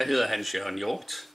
Jeg hedder Hans Jørgen Hjort.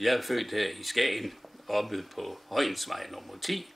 Jeg er født her i Skagen, oppe på Højensvej nummer 10.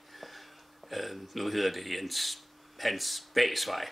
Øh, nu hedder det Jens Hans Bagsvej.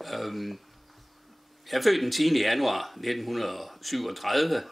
Øh, jeg er født den 10. januar 1937,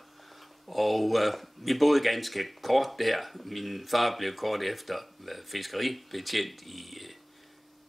og øh, vi boede ganske kort der. Min far blev kort efter øh, fiskeribetjent i øh,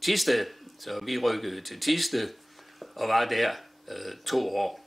Tisted, så vi rykkede til Tisted og var der øh, to år.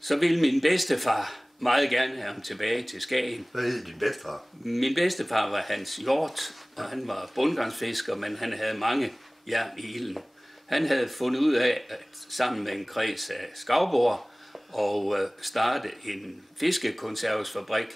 Så ville min bedstefar meget gerne have ham tilbage til Skagen. Hvad hed din bedstefar? Min bedstefar var Hans Hjort, og han var bundgangsfisker, men han havde mange jern i ilden. Han havde fundet ud af, at sammen med en kreds af skavbord, og øh, starte en fiskekonservesfabrik,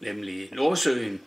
nemlig Nordsøen,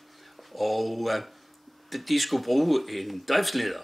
og øh, de skulle bruge en driftsleder.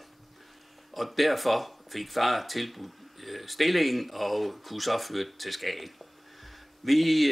Og derfor fik far tilbudt øh, stillingen og kunne så flytte til Skagen. Vi,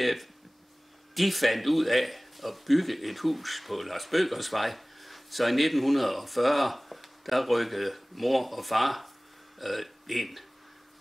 de fandt ud af at bygge et hus på Lars Bøgers vej, så i 1940, der rykkede mor og far øh, ind.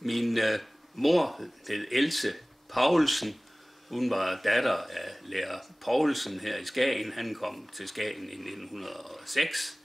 Min øh, mor hed Else Paulsen. Hun var datter af lærer Paulsen her i Skagen. Han kom til Skagen i 1906.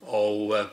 Og øh,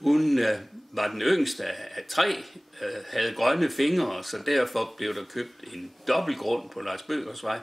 hun øh, var den yngste af tre, øh, havde grønne fingre, så derfor blev der købt en dobbeltgrund på Lars Bøgers vej,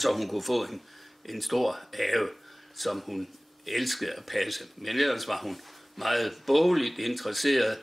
så hun kunne få en, en stor have, som hun elskede at passe. Men ellers var hun meget bogligt interesseret,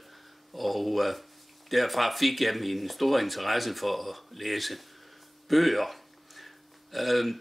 og øh, derfra fik jeg min store interesse for at læse bøger. Øh,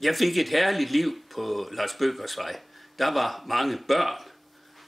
jeg fik et herligt liv på Lars Bøgers vej. Der var mange børn.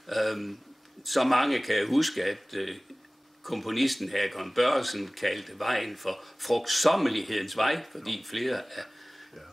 Øh, så mange kan jeg huske, at øh, komponisten Hagon Børsen kaldte vejen for frugtsommelighedens vej, fordi flere af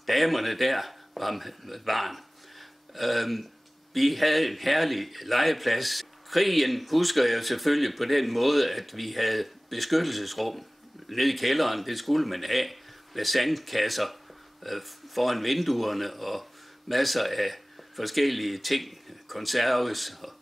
damerne der var barn. Øhm, vi havde en herlig legeplads. Krigen husker jeg selvfølgelig på den måde, at vi havde beskyttelsesrum nede i kælderen. Det skulle man have med sandkasser øh, foran vinduerne og masser af forskellige ting, konserves og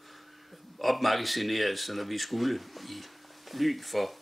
opmagasineres, så når vi skulle i ly for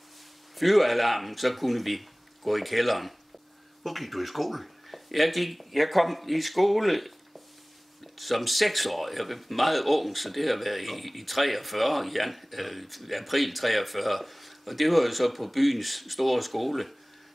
flyvealarmen, så kunne vi gå i kælderen. Hvor gik du i skole? Jeg, gik, jeg kom i skole som seks år. Jeg var meget ung, så det har været i, i 43, ja, øh, april 43. Og det var jo så på byens store skole,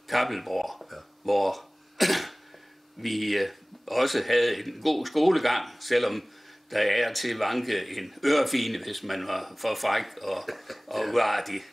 Kappelborg, ja. hvor vi øh, også havde en god skolegang, selvom der er til vanke en ørefine, hvis man var for fræk og, og uartig.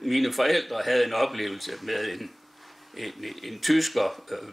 Mine forældre havde en oplevelse med en, en, en tysker, øh,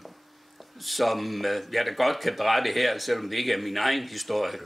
som øh, jeg da godt kan berette her, selvom det ikke er min egen historie.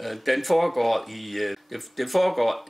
Øh, den foregår i, øh, det, det foregår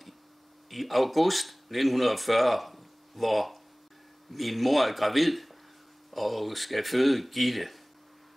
i august 1940, hvor min mor er gravid og skal føde Gitte.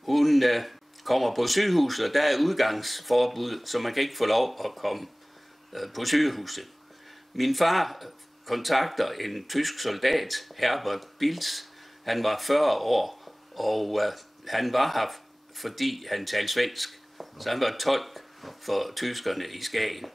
Hun øh, kommer på sygehuset, og der er udgangsforbud, så man kan ikke få lov at komme øh, på sygehuset. Min far kontakter en tysk soldat, Herbert Bilz. Han var 40 år, og øh, han var her, fordi han talte svensk. Så han var tolk for tyskerne i Skagen.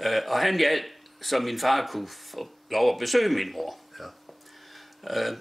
Øh, og han hjalp, så min far kunne få lov at besøge min mor. Ja. Øh,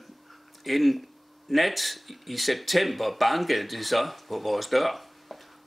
en nat i september bankede det så på vores dør,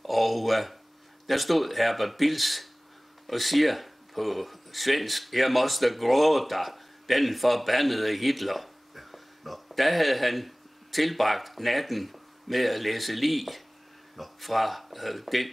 og øh, der stod Herbert Bils og siger på svensk, jeg måste gråta, den forbandede Hitler. Ja. No. Der havde han tilbragt natten med at læse lig no. fra øh, det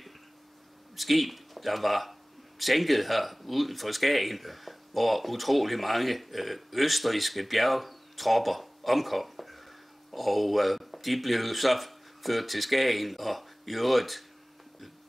skib, der var sænket her uden for Skagen, ja. hvor utrolig mange øh, østriske bjergtropper omkom. Og øh, de blev så ført til Skagen og i øvrigt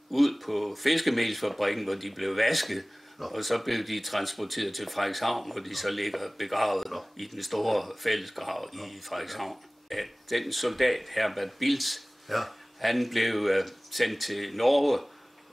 ud på fiskemelsfabrikken, hvor de blev vasket, Nå. og så blev de transporteret til Frederikshavn, hvor de så ligger begravet Nå. i den store fællesgrav Nå. i Frederikshavn. Ja, den soldat, Herbert Bils, ja. han blev uh, sendt til Norge,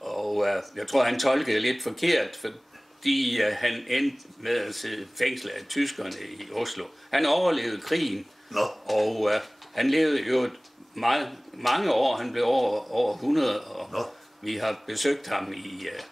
og uh, jeg tror, han tolkede lidt forkert, fordi uh, han endte med at sidde fængslet af tyskerne i Oslo. Han overlevede krigen, Nå. Og uh, han levede jo meget, mange år. Han blev over, over 100, og Nå. vi har besøgt ham i, uh,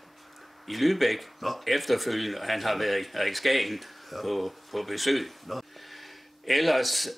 i Lübeck Nå. efterfølgende, og han har været i Skagen ja. på, på besøg. Nå. Ellers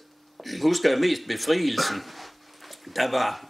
husker jeg mest befrielsen. Der var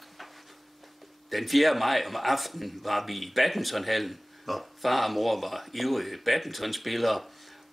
den 4. maj om aftenen var vi i badmintonhallen. Nå. Far og mor var ivrige badmintonspillere,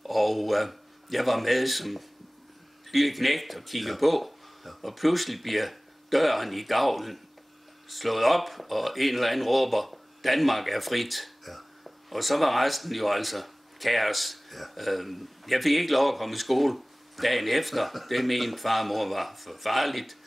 og øh, jeg var med som lille knægt og kiggede ja. på, og pludselig bliver døren i gavlen slået op, og en eller anden råber, Danmark er frit. Og så var resten jo altså kaos. Ja. Øhm, jeg fik ikke lov at komme i skole dagen efter. Det mente far og mor var for farligt.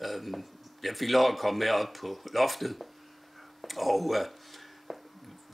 Ja. Øhm, jeg fik lov at komme med op på loftet, og øh,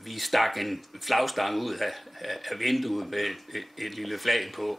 vi stak en flagstang ud af, af, af vinduet med et, et, et lille flag på,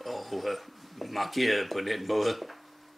og øh, markerede på den måde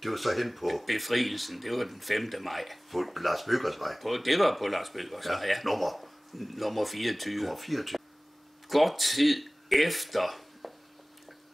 Det var så hen på, befrielsen. Det var den 5. maj. på Lars Bøgers vej. På, det var på Lars Bølgers ja. ja. Nummer, nummer 24. nummer 24. Kort tid efter,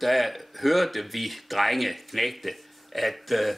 der hørte vi drenge knægte, at øh,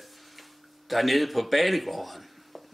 der nede på banegården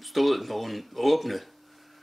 stod nogle åbne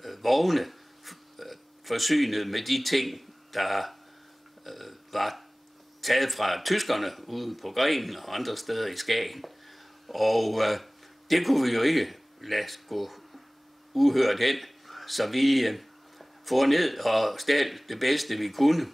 øh, vogne øh, forsynet med de ting, der øh, var taget fra tyskerne ude på Grenen og andre steder i Skagen. Og øh, det kunne vi jo ikke lade gå uhørt hen, så vi øh, får ned og stjal det bedste, vi kunne.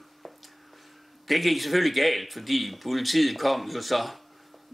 Det gik selvfølgelig galt, fordi politiet kom jo så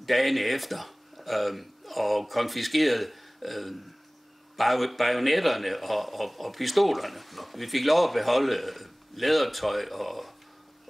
dagen efter øh, og konfiskerede øh, bajo- bajonetterne og, og, og pistolerne. Vi fik lov at beholde øh, lædertøj og,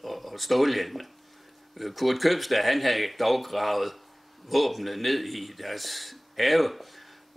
og, og stålhjelme. Øh, Kurt Købstad, han havde dog gravet våbnene ned i deres have.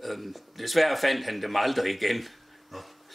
Øhm, desværre fandt han dem aldrig igen.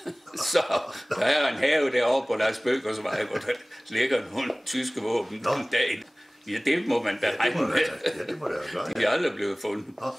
Så der er en have deroppe på Lars Bøgers vej, hvor der ligger nogle tyske våben Nå. den dag. Ja, det må man da Ja, det regne med. det, ja, det må det gøre. De er aldrig blevet fundet. Nå,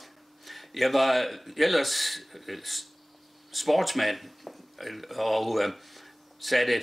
Jeg var ellers øh, sportsmand øh, og øh, satte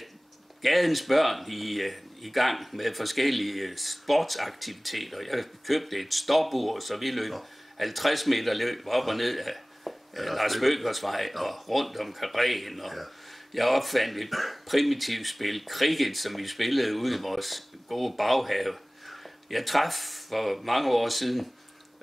gadens børn i, i gang med forskellige sportsaktiviteter. Jeg købte et stopur, så vi løb 50 meter løb op og ned af Lars Bøgers vej og rundt om Karreen. Og jeg opfandt et primitivt spil, cricket, som vi spillede ude i vores gode baghave. Jeg traf for mange år siden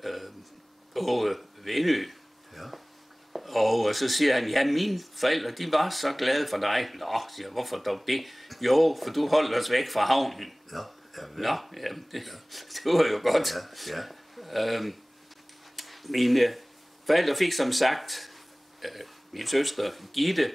øh, Åge Venø, ja. og så siger han, ja, mine forældre, de var så glade for dig. Nå, siger jeg, hvorfor dog det? Jo, for du holdt os væk fra havnen. Ja, vel. Nå, jamen, det, det var jo godt. Ja, ja. Øhm, mine forældre fik som sagt øh, min søster Gitte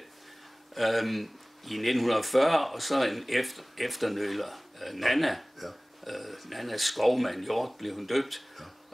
øhm, i 1940, og så en efter, efternøler, øh, Nana. Ja. Øh, Nana Skovmand Hjort blev hun døbt.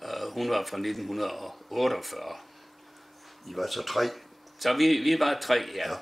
Øh, hun var fra 1948. I var så tre. Så vi, vi var tre, ja. Ja.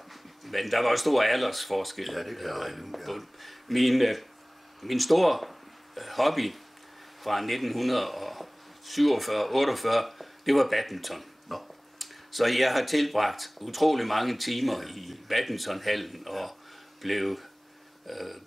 Men der var stor aldersforskel. Ja, det kan jeg regne ja. på- Min, øh, min store øh, hobby fra 1947-48, det var badminton. Så jeg har tilbragt utrolig mange timer i badmintonhallen og blev øh,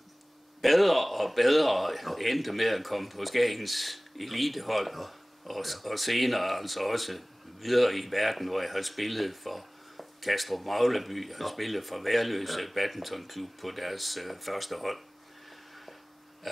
bedre og bedre og endte med at komme på Skagens elitehold og, og senere altså også videre i verden, hvor jeg har spillet for Kastrup Magleby, jeg har spillet for Værløse Badmintonklub på deres øh, første hold.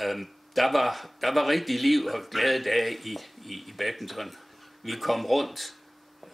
Øhm, der, var, der var rigtig liv og glade dage i, i, i badminton. Vi kom rundt,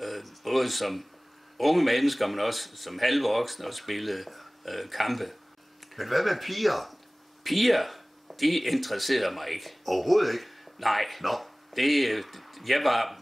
øh, både som unge mennesker, men også som halvvoksne og spillede øh, kampe. men hvad med piger? Piger, de interesserede mig ikke. Overhovedet ikke. Nej, Nå, det, jeg var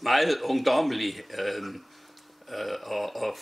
meget ungdommelig øh, øh, og, og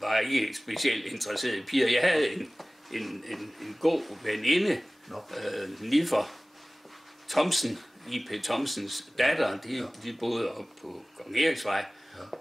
var ikke specielt interesseret i piger. Jeg havde en, en, en, en god veninde, Nå. øh, Niffer Thomsen, I.P. Thomsens datter, de, de boede op på Kong Eriksvej,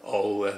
og øh,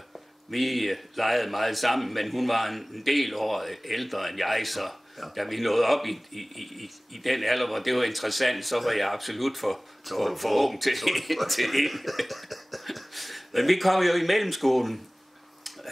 vi øh, legede meget sammen, men hun var en, del år ældre end jeg, så Ja. da vi nåede op i, i, i, i den alder, hvor det var interessant, så var jeg absolut for, for, for ung til, det. Men vi kom jo i mellemskolen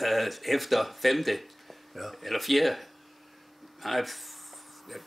øh, efter femte Ja. eller fjerde, nej, f- jeg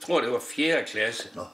tror det var fjerde klasse, nå, ja.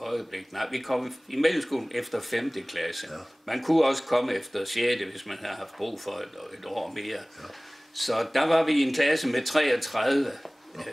Øjeblik. Nej, vi kom i mellemskolen efter 5. klasse. Ja. Man kunne også komme efter 6. hvis man havde haft brug for et, et år mere. Ja. Så der var vi i en klasse med 33 øh,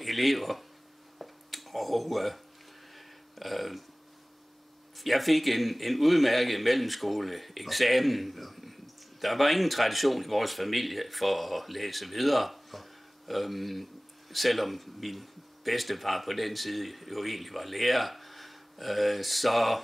elever. Og øh, øh, jeg fik en, en udmærket mellemskole eksamen. Der var ingen tradition i vores familie for at læse videre. Øhm, selvom min bedstefar på den side jo egentlig var lærer. Øh, så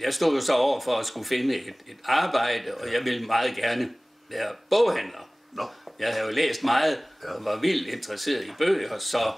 jeg stod jo så over for at skulle finde et, et arbejde, og jeg ville meget gerne være boghandler. Nå, Jeg havde jo læst meget og var vildt interesseret i bøger, så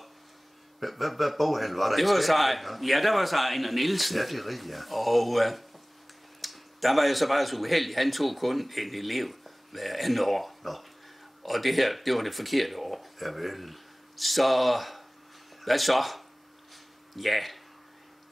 hvad, hvad, boghandel var der det var så, ja, der var så Ejner Nielsen, Ja, det er rigtigt, ja. og øh, der var jeg så bare så uheldig, han tog kun en elev hver andet år, Nå, og det her, det var det forkerte år. ja vel. Så, hvad så? Ja,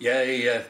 jeg, jeg,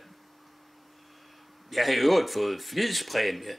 jeg har i øvrigt fået flidspræmie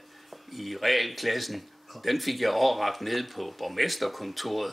i realklassen. Den fik jeg overragt ned på borgmesterkontoret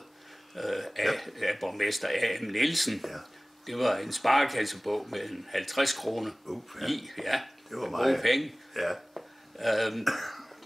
øh, af, af borgmester A.M. Nielsen. Ja. Det var en sparekassebog med en 50 kroner Uh, ja. i. Ja, Det var meget. penge. Ja, Øhm,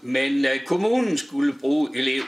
men øh, kommunen skulle bruge elev.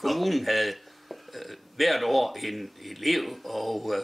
Kommunen havde øh, hvert år en elev, og øh,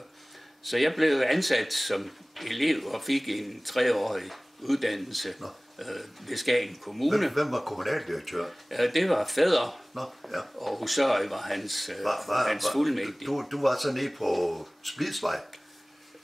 så jeg blev ansat som elev og fik en treårig uddannelse øh, ved Skagen Kommune. hvem, hvem var kommunaldirektør? Ja, det var fader, Nå, ja. og Husøj var hans, øh, Var, var, hans var, fuldmægtige. du, du var så nede på Splidsvej.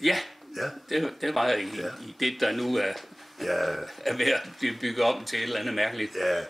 Ja, Ja, det, det var jeg i, Ja. i det, der nu er, ja, er ved at blive bygget om til et eller andet mærkeligt. ja.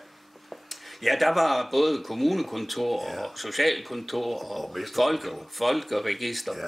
Ja, der var både kommunekontor og socialkontor og Borgmesterkontor. folk, folkeregister, Ja. ja.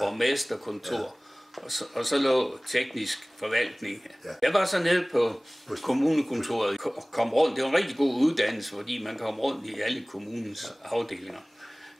Og, så, og så lå teknisk forvaltning. Ja. Jeg var så nede på kommunekontoret og kom rundt. Det var en rigtig god uddannelse, fordi man kom rundt i alle kommunens ja. afdelinger.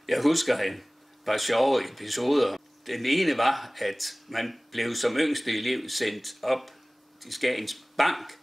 Jeg husker en par sjove episoder. Den ene var, at man blev som yngste elev sendt op til Skagens Bank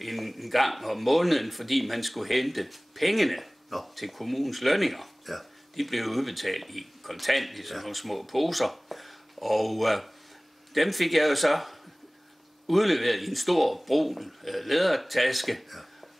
en, en gang om måneden, fordi man skulle hente pengene Nå. til kommunens lønninger. Ja. De blev udbetalt i kontant i sådan nogle små poser. Og øh, dem fik jeg jo så udleveret i en stor brun øh, lædertaske.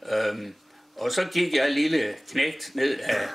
Ja. Øhm, og så gik jeg lille knægt ned af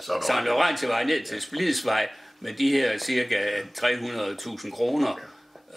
St. Laurentievej ned til Splidsvej med de her cirka 300.000 kroner.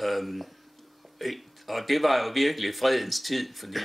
Øhm, øh, og det var jo virkelig fredens tid, fordi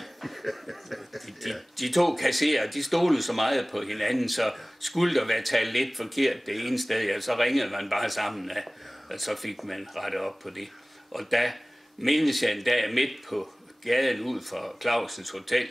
de, de, de to kasserer, de stolede så meget på hinanden, så skulle der være talt lidt forkert det ene sted, ja, så ringede man bare sammen, af, og så fik man rettet op på det. Og da mindes jeg en dag midt på gaden ud for Clausens Hotel,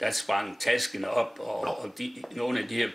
der sprang taskene op, og, og de, nogle af de her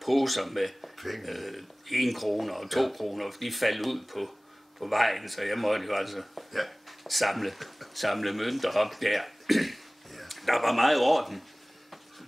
poser med Penge. øh, 1 kroner og 2 ja. kroner, de faldt ud på, på vejen, så jeg måtte jo altså Ja, samle, samle mønter op der. Der var meget orden.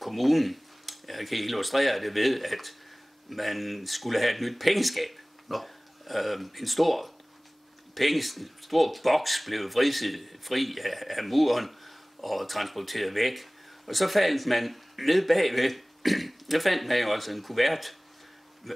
Kommunen, jeg kan illustrere det ved, at man skulle have et nyt pengeskab. nå, Øh, en stor penge, en stor boks blev frisid, fri af, af muren og transporteret væk. Og så fandt man ned bagved, der fandt man jo altså en kuvert,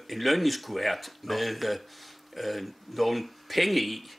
en lønningskuvert med øh, øh, nogle penge i.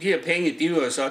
De her penge, de var så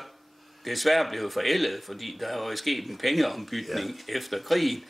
desværre blevet forældet, fordi der var jo sket en pengeombytning ja. efter krigen.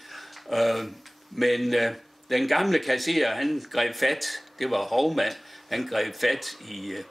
Øh, men øh, den gamle kasserer, han greb fat, det var Hovmand, han greb fat i øh,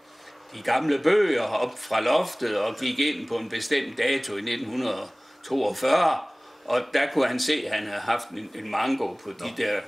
de gamle bøger op fra loftet og gik ind på en bestemt dato i 1942, og der kunne han se, at han havde haft en, en mango på de der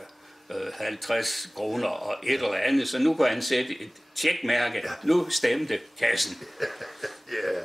øh, 50 kroner og et eller andet, så nu kunne han sætte et tjekmærke. Ja. Nu stemte kassen. ja.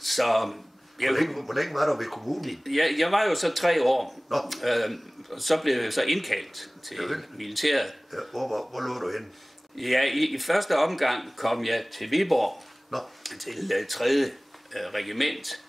Så Hvor jeg, længe, hvor længe var du ved kommunen? jeg, jeg var jo så tre år, Nå. øh, så blev jeg så indkaldt til Javel. militæret. Ja, hvor, hvor, hvor lå du henne? Ja, i, i første omgang kom jeg til Viborg, Nå, til uh, 3. Uh, regiment.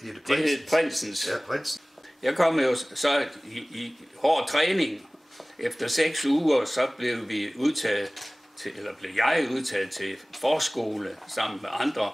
hed det hed Prinsens? Ja, prinsen. Jeg kom jo så i, i hård træning. Efter seks uger, så blev vi udtaget til, eller blev jeg udtaget til forskole sammen med andre,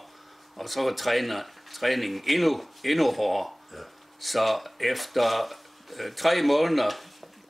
og så var træner, træningen endnu, endnu hårdere. Ja. Så efter øh, tre måneder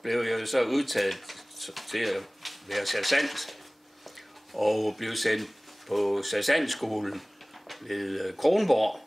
blev jeg så udtaget til at være sergeant, og blev sendt på sergeantskolen ved øh, Kronborg,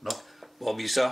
Nå, hvor vi så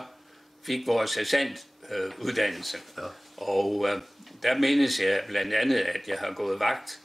fik vores sergeantuddannelse. Øh. Ja. Og øh, der mindes jeg blandt andet, at jeg har gået vagt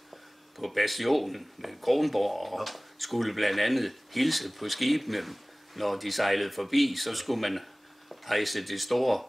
på bastionen med Kronborg og skulle blandt andet hilse på skibene, når de sejlede forbi, så skulle man hejse det store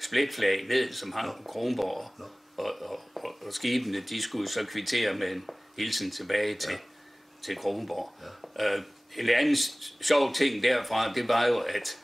splitflag ned, som hang på Kronborg, Nå. Og, og, og, og skibene, de skulle så kvittere med en hilsen tilbage til, til Kronborg. Ja. Øh, en anden sjov ting derfra, det var jo, at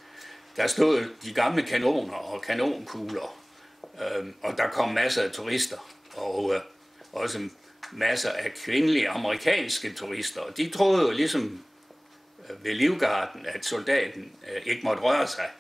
der stod de gamle kanoner og kanonkugler, øh, og der kom masser af turister, og øh, også masser af kvindelige amerikanske turister, og de troede jo ligesom øh, ved livgarden, at soldaten øh, ikke måtte røre sig.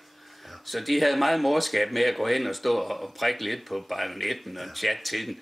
Så de havde meget morskab med at gå hen og stå og prikke lidt på bajonetten og chat til den.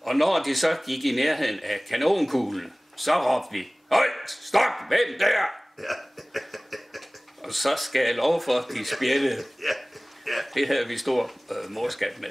Og når de så gik i nærheden af kanonkuglen, så råbte vi, Højt, stop, hvem der? og så skal jeg lov for, at de spjættede. Det havde vi stor øh, morskab med.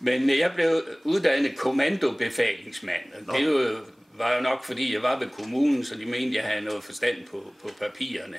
Men øh, jeg blev uddannet kommandobefalingsmand, og det var, var jo nok, fordi jeg var ved kommunen, så de mente, jeg havde noget forstand på, på papirerne.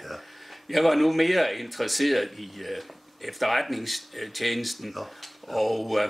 Jeg var nu mere interesseret i øh, efterretningstjenesten, og øh,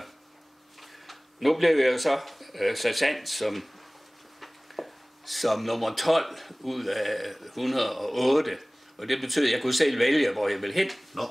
nu blev jeg jo så øh, sergeant som, som nummer 12 ud af 108, og det betød, at jeg kunne selv vælge, hvor jeg ville hen. Nå,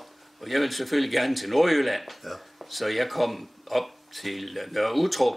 Og jeg ville selvfølgelig gerne til Nordjylland, ja. så jeg kom op til øh, Nørre Utrup,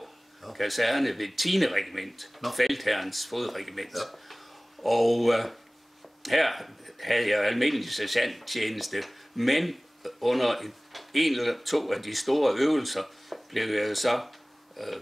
kaserne ved 10. regiment, Nå. Feltherrens fodregiment. Ja. Og øh, her havde jeg almindelig sergeanttjeneste, men under en, en eller to af de store øvelser blev jeg så øh,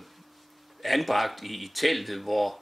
anbragt i, i teltet, hvor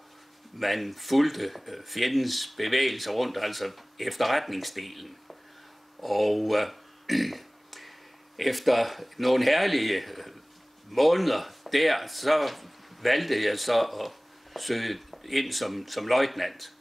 man fulgte øh, fjendens bevægelser rundt, altså efterretningsdelen. Og øh, efter nogle herlige øh, måneder der, så valgte jeg så at søge ind som, som løjtnant.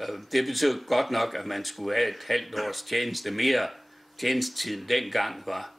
Øh, det betød godt nok, at man skulle have et halvt års tjeneste mere. Tjenestetiden dengang var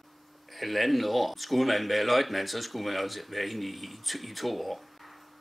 halvanden år. Skulle man være løjtnant, så skulle man også være inde i, i, to- i to år.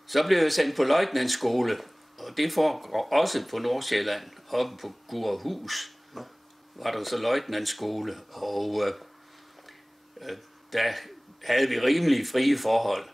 Så blev jeg sendt på løjtnantskole, og det foregår også på Nordsjælland, oppe på Gurhus, var der så løjtnantskole, og øh, øh, der havde vi rimelig frie forhold,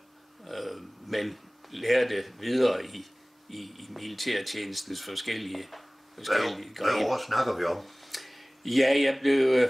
øh, men lærte videre i, i, i militærtjenestens forskellige, forskellige Hvad, hvad grene. år snakker vi om? Ja, jeg blev øh,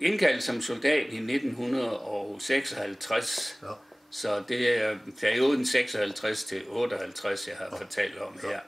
indkaldt som soldat i 1956, Ja. så det er perioden 56 til 58, jeg har fortalt om her.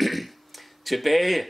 Øh, tilbage,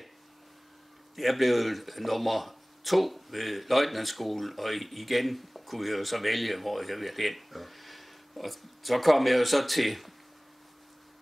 jeg blev nummer to ved løjtnantskolen, og igen kunne jeg jo så vælge, hvor jeg ville hen. Og så kom jeg jo så til,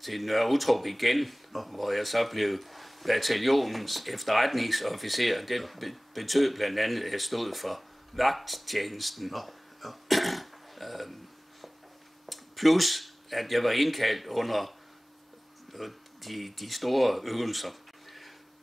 til Nørre Utrup igen, hvor jeg så blev bataljonens efterretningsofficer. Det be- betød blandt andet, at jeg stod for vagttjenesten. Nå, ja. Plus, at jeg var indkaldt under øh, de, de store øvelser.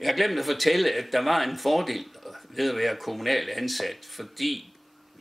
Jeg har glemt at fortælle, at der var en fordel ved at være kommunal ansat, fordi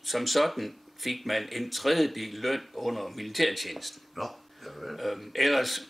som sådan fik man en tredjedel løn under militærtjenesten. Nå, ja. Øhm, ellers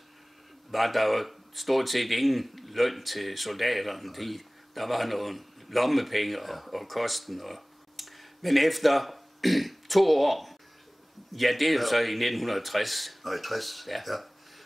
var der jo stort set ingen løn til soldaterne. De, der var nogle lommepenge og, og kosten. Og... Men efter to år, ja, det er jo så i 1960, Nå, i 60. Ja. ja.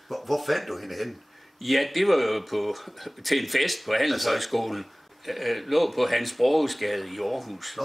Hvor, hvor fandt du hende henne? Ja, det var jo på, til en fest på Handelshøjskolen. Øh, lå på Hans Brogesgade i Aarhus. Nå,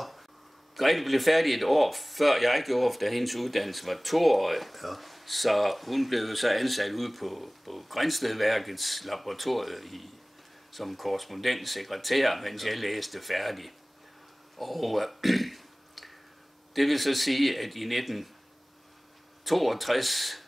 Grete blev færdig et år før jeg gjorde, da hendes uddannelse var toårig. ja. Så hun blev så ansat ude på, på Grænstedværkets laboratorium i, som korrespondentsekretær, mens jeg læste færdig. Og øh, det vil så sige, at i 1962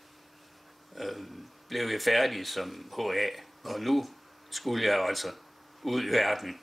øh, blev jeg færdig som HA, og nu skulle jeg altså ud i verden.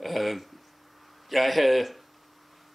Ja. Øh, jeg havde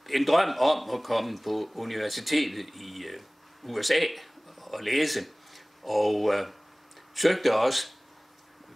en drøm om at komme på universitetet i øh, USA og læse, og øh, søgte også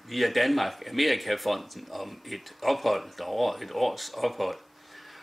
via Danmark Amerikafonden om et ophold derovre, et års ophold.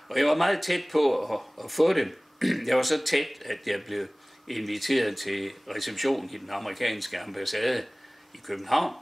Og jeg var meget tæt på at, at få det. Jeg var så tæt, at jeg blev inviteret til reception i den amerikanske ambassade i København.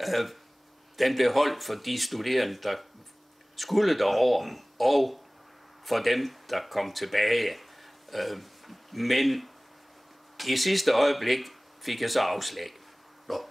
Øh, Den blev holdt for de studerende, der skulle derover, og for dem, der kom tilbage. Øh, men i sidste øjeblik fik jeg så afslag. Nå,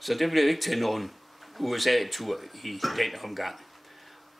Så det blev ikke til nogen USA-tur i den omgang.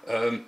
Øhm,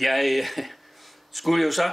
jeg skulle jo så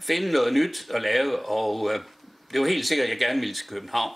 finde noget nyt at lave, og øh, det var helt sikkert, at jeg gerne ville til København.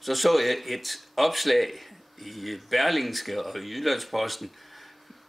Så så jeg et opslag i Berlingske og i Jyllandsposten,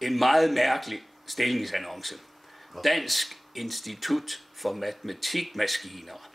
en meget mærkelig stillingsannonce. Dansk Institut for Matematikmaskiner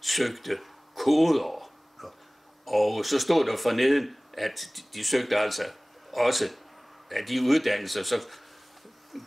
søgte koder. Og så stod der forneden, at de, søgte altså også af de uddannelser, så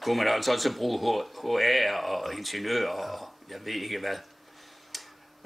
kunne man altså også bruge HR og ingeniør og jeg ved ikke hvad.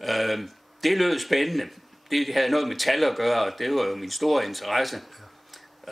Øhm, det lød spændende. Det havde noget med tal at gøre, og det var jo min store interesse.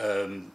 Øhm,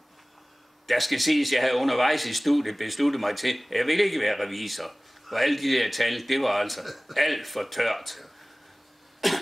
der skal siges, at jeg havde undervejs i studiet besluttet mig til, at jeg ville ikke være revisor. For alle de der tal, det var altså alt for tørt.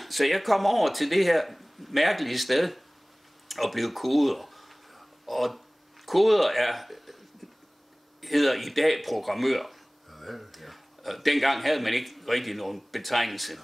Så jeg kom over til det her mærkelige sted og blev koder. Og koder er, hedder i dag programmør. Dengang havde man ikke rigtig nogen betegnelse.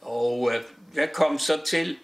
Og øh, jeg kom så til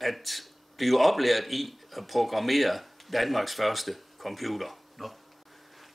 at blive oplært i at programmere Danmarks første computer.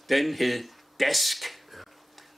Den hed DASK,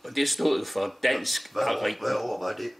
og det stod for Dansk Hvad, år, hvad år var det?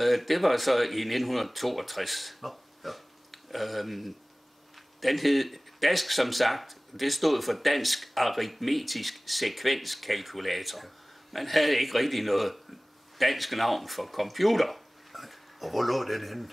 Øh, det var så i 1962. Nå, ja. Øhm, den hed DASK, som sagt, det stod for Dansk Aritmetisk Sekvenskalkulator. Man havde ikke rigtig noget dansk navn for computer. Og hvor lå den henne?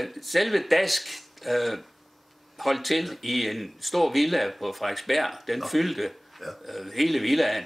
Øh, selve DASK øh, holdt til i en stor villa på Frederiksberg. Den fyldte øh, hele villaen.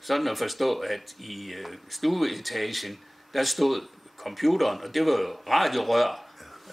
Sådan at forstå, at i øh, stueetagen, der stod computeren, og det var jo radiorør.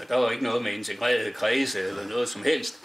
Der var ikke noget med integreret kredse eller noget som helst.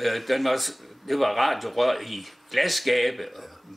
Øh, Den var, det var radiorør i glasskabe,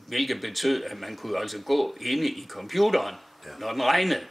hvilket betød, at man kunne altså gå inde i computeren, når den regnede.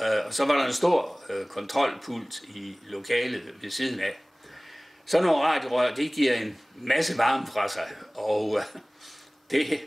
Øh, Og så var der en stor øh, kontrolpult i lokalet ved siden af. Sådan nogle radiorør, det giver en masse varme fra sig, og øh, det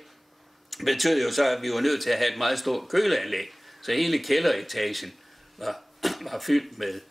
betød jo så, at vi var nødt til at have et meget stort køleanlæg. Så hele kælderetagen var, var fyldt med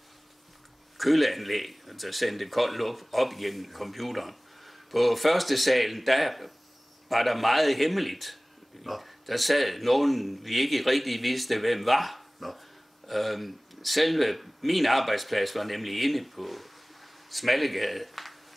køleanlæg, altså sendte kold luft op igennem computeren. På første salen, der var der meget hemmeligt. Nå. Der sad nogen, vi ikke rigtig vidste, hvem var. Nå. Øhm, selve min arbejdsplads var nemlig inde på Smallegade.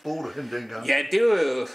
Boede du hen dengang? Ja, det var jo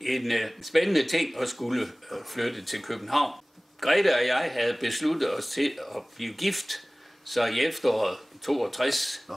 en uh, spændende ting at skulle uh, flytte til København. Grete og jeg havde besluttet os til at blive gift, så i efteråret 62 Nå.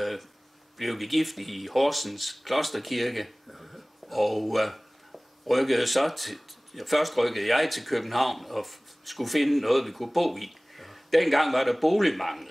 øh, blev vi gift i Horsens Klosterkirke, og uh, rykkede så til, først rykkede jeg til København og skulle finde noget, vi kunne bo i. Dengang var der boligmangel,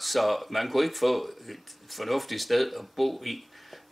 så man kunne ikke få et fornuftigt sted at bo i,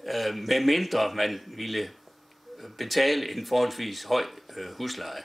øh, med mindre man ville betale en forholdsvis høj øh, husleje.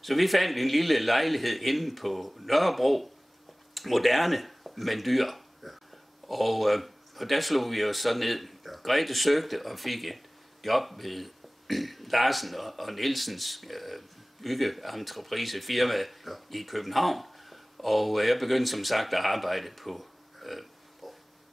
Så vi fandt en lille lejlighed inde på Nørrebro, moderne, men dyr. Og, øh, og der slog vi os så ned. Grete søgte og fik et job ved Larsen og, og Nielsens øh, byggeentreprise firma i København. Og øh, jeg begyndte som sagt at arbejde på, øh,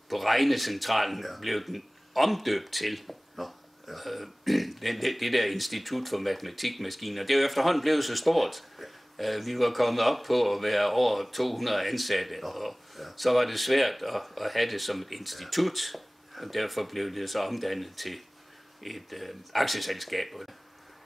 på Regnecentralen, blev den omdøbt til ja. Den, det, det der institut for matematikmaskiner. Det er jo efterhånden blevet så stort. Uh, vi var kommet op på at være over 200 ansatte, og så var det svært at, at have det som et institut, og derfor blev det så omdannet til et uh, aktieselskab.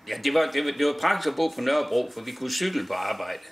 Ja, det var, det, var, det var praktisk at bo på Nørrebro, for vi kunne cykle på arbejde.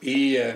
Vi, uh,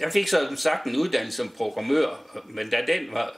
jeg fik så som sagt en uddannelse som programmør, men da den var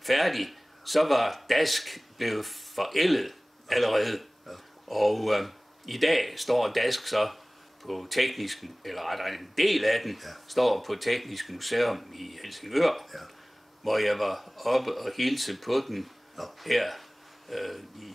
færdig, så var Dask blevet forældet allerede. Og øh, i dag står Dask så på teknisk, eller rettere en del af den, Ja. står på Teknisk Museum i Helsingør, Ja. hvor jeg var oppe og hilse på den Nå. her øh, i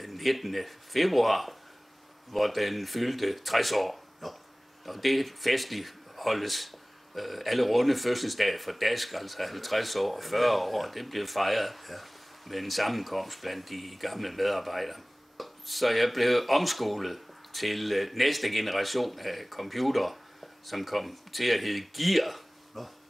den 19. februar, hvor den fyldte 60 år. Nå. Og det festligt holdes alle runde fødselsdage for Dask, altså 50 år og 40 år, det blev fejret med en sammenkomst blandt de gamle medarbejdere. Så jeg blev omskolet til øh, næste generation af computer, som kom til at hedde GIR,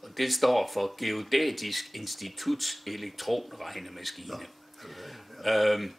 og det står for Geodatisk Instituts Elektronregnemaskine. Øhm,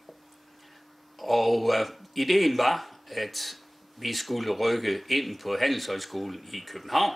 og øh, ideen var, at vi skulle rykke ind på Handelshøjskolen i København,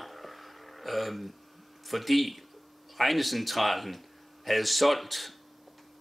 øhm, fordi regnecentralen havde solgt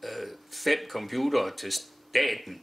øh, fem computere til staten,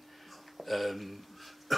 øhm,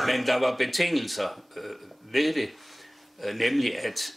men der var betingelser øh, ved det, øh, nemlig at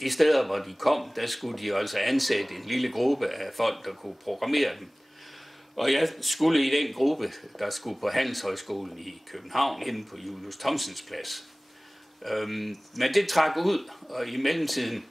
de steder, hvor de kom, der skulle de altså ansætte en lille gruppe af folk, der kunne programmere dem. Og jeg skulle i den gruppe, der skulle på Handelshøjskolen i København, inde på Julius Thomsens plads. Øhm, men det trak ud, og i mellemtiden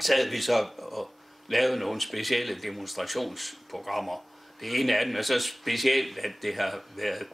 sad vi så og lavede nogle specielle demonstrationsprogrammer. Det ene af dem er så specielt, at det har været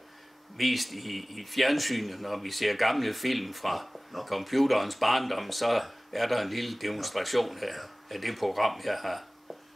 vist i, i fjernsynet, når vi ser gamle film fra computerens barndom, så er der en lille demonstration af, af det program, jeg har,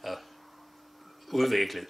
har udviklet.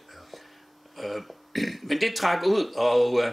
Øh, men det trak ud, og øh,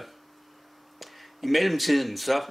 i mellemtiden så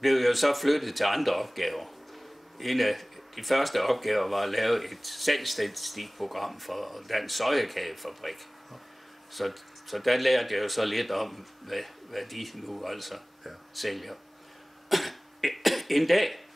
blev jeg så flyttet til andre opgaver. En af de første opgaver var at lave et salgsstatistikprogram for Dansk Søjekagefabrik. Så, så der lærte jeg jo så lidt om, hvad, hvad de nu altså ja. sælger. En dag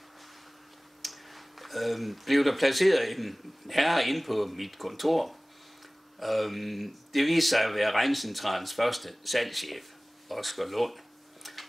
øh, blev der placeret en herre inde på mit kontor. Øh, det viste sig at være Regncentralens første salgschef, Oscar Lund.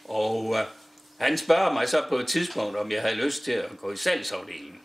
Og øh, han spørger mig så på et tidspunkt, om jeg havde lyst til at gå i salgsafdelingen.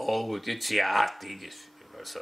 Og det siger jeg, ah, det er altså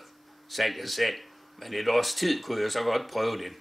salg og salg. Men et års tid kunne jeg så godt prøve det.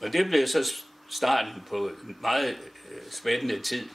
Og det blev så starten på en meget øh, spændende tid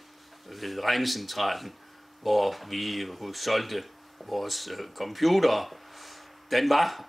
ved Regnecentralen, hvor vi solgte vores øh, computer. Den var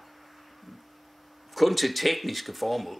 kun til tekniske formål.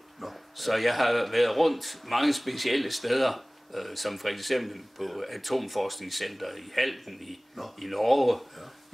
Så jeg har været rundt mange specielle steder, øh, som for eksempel på Atomforskningscenter i Halden i, i Norge.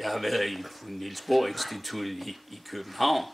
Jeg har været i Niels Bohr Instituttet i, i København.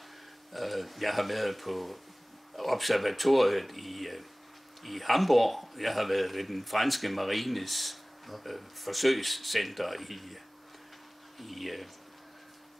Jeg har været på observatoriet i, i Hamburg. Jeg har været ved den franske marines øh, forsøgscenter i, i, øh,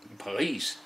i Paris,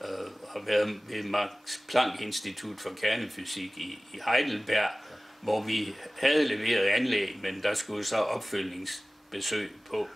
øh, har været ved Max Planck Institut for Kernefysik i, i Heidelberg, ja. hvor vi havde leveret anlæg, men der skulle så opfølgningsbesøg på.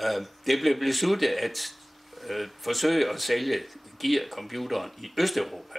Ja. Øh, det blev besluttet at øh, forsøge at sælge gear-computeren i Østeuropa.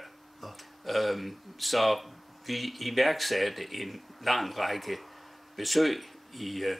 Ja. Øh, så vi iværksatte en lang række besøg i, øh,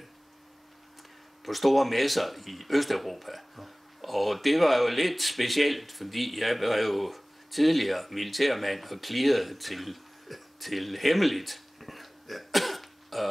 på store messer i Østeuropa. Og det var jo lidt specielt, fordi jeg var jo tidligere militærmand og klirrede til, til hemmeligt.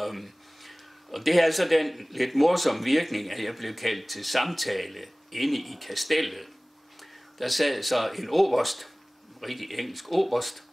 um, og det har altså den lidt morsom virkning, at jeg blev kaldt til samtale inde i kastellet. Der sad så en oberst, en rigtig engelsk oberst,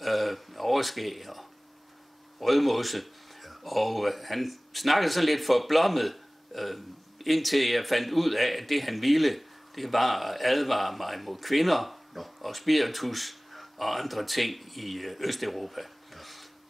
øh, overskæg og rødmose, og øh, han snakkede så lidt for blommet, øh, indtil jeg fandt ud af, at det han ville, det var at advare mig mod kvinder og spiritus og andre ting i øh, Østeuropa.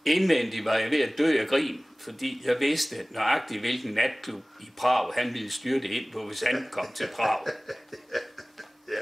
Indvendigt var jeg ved at dø af grin, fordi jeg vidste nøjagtigt, hvilken natklub i Prag han ville styre det ind på, hvis han kom til Prag. ja.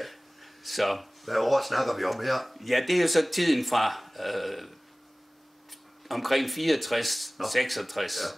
Så, Hvad år snakker vi om her? Ja, det er jo så tiden fra øh, omkring 64-66.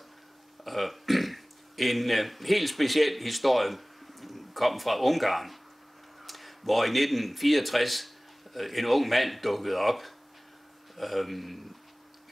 Ja. Øh, en øh, helt speciel historie kom fra Ungarn, hvor i 1964 øh, en ung mand dukkede op. Øh,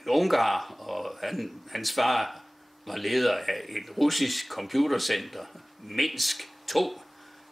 ungar, og han, hans far var leder af et russisk computercenter, Minsk 2.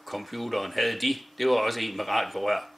Computeren havde de. Det var også en med radiorør.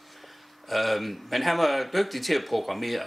Øhm, men han var dygtig til at programmere.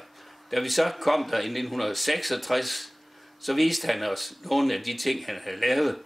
Da vi så kom der i 1966, så viste han os nogle af de ting, han havde lavet,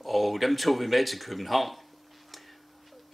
og dem tog vi med til København.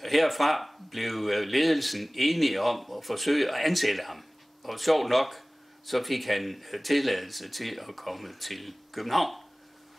Herfra blev øh, ledelsen enige om at forsøge at ansætte ham. Og sjovt nok, så fik han øh, tilladelse til at komme til København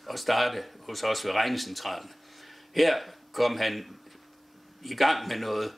og starte hos os ved Regnecentralen. Her kom han i gang med noget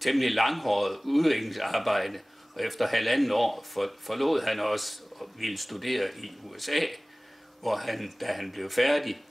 temmelig langhåret udviklingsarbejde, og efter halvanden år forlod han os og ville studere i USA, hvor han, da han blev færdig,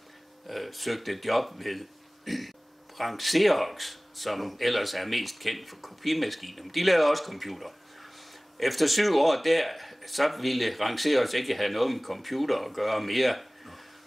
øh, søgte et job ved Frank Xerox, som ellers er mest kendt for kopimaskiner. Men de lavede også computer. Efter syv år der så ville Rangeros ikke have noget med computer at gøre mere.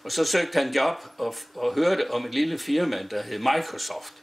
Og så søgte han job og, og hørte om et lille firma, der hed Microsoft.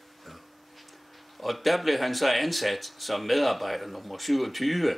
Og der blev han så ansat som medarbejder nummer 27,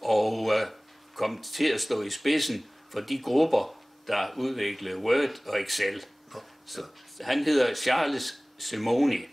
og øh, kom til at stå i spidsen for de grupper, der udviklede Word og Excel. Så han hedder Charles Simoni,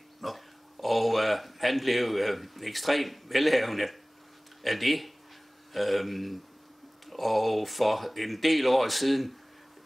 og øh, han blev øh, ekstremt velhavende af det. Øhm, og for en del år siden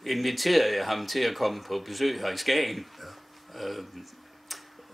inviterede jeg ham til at komme på besøg her i Skagen. Ja. Øhm,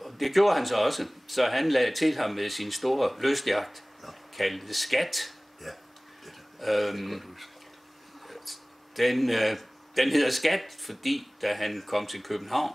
og det gjorde han så også. Så han lagde til ham med sin store lystjagt, Nå. kaldet Skat. ja. Det er det. Øhm, den, øh, den hedder Skat, fordi da han kom til København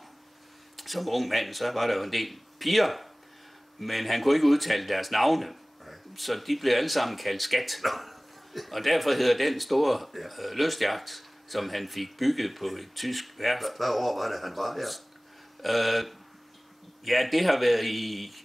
som ung mand, så var der jo en del piger, men han kunne ikke udtale deres navne. Så de blev alle sammen kaldt Skat. Og derfor hedder den store øh, lystjagt, som han fik bygget på et tysk værft. Hvad, år var det, han var her? Øh, ja, det har været i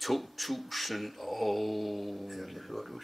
2000 og Ja, jeg hørte du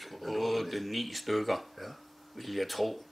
sige. 8-9 stykker, Ja, vil jeg tro.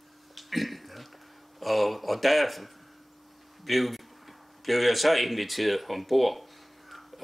og, og der blev, blev jeg så inviteret ombord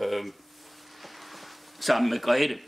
øh, sammen med Grete.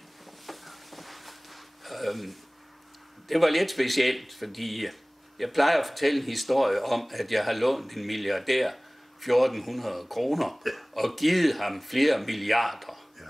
Øh, det var lidt specielt, fordi jeg plejer at fortælle en historie om, at jeg har lånt en milliardær 1400 kroner og givet ham flere milliarder. ja.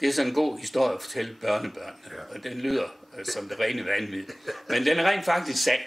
Det er sådan en god historie at fortælle børnebørn, ja. og den lyder øh, som det rene vanvid. Men den er rent faktisk sand.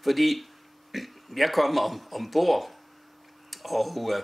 Fordi jeg kommer om, ombord, og øh,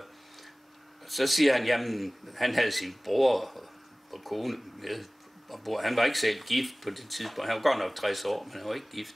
så siger han, jamen, han havde sin bror og kone med ombord. Han var ikke selv gift på det tidspunkt. Han var godt nok 60 år, men han var ikke gift.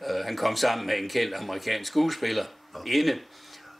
Uh, han kom sammen med en kendt amerikansk skuespiller inde.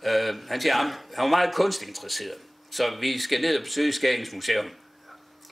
Uh, han siger, han, han var meget kunstinteresseret, så vi skal ned og besøge Skagens Museum.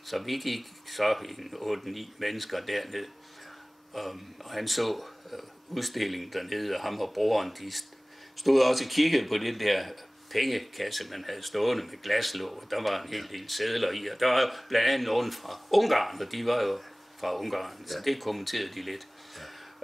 Så vi gik så en 8-9 mennesker derned, um, og han så uh, udstillingen dernede, og ham og broren, de stod også og kiggede på det der pengekasse, man havde stående med glaslåg, og der var en hel del sædler i, og der var blandt andet nogen fra Ungarn, og de var jo fra Ungarn, så det kommenterede de lidt.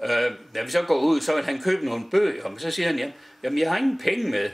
Øh, da vi så går ud, så vil han købe nogle bøger, men så siger han, jamen, jamen jeg har ingen penge med.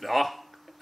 Nå,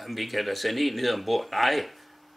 jamen, vi kan da sende en ned ombord. Nej,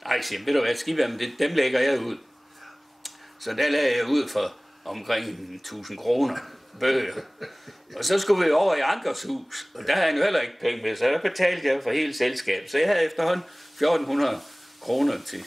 nej, siger ved du hvad, være med det? Dem lægger jeg ud. Så der lagde jeg ud for omkring 1000 kroner bøger. Og så skulle vi over i Ankers hus, og der havde han jo heller ikke penge med, så der betalte jeg for hele selskabet. Så jeg havde efterhånden 1400 kroner til,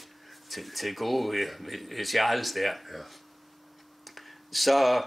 til, til gode ved, ved Charles der. Ja. Så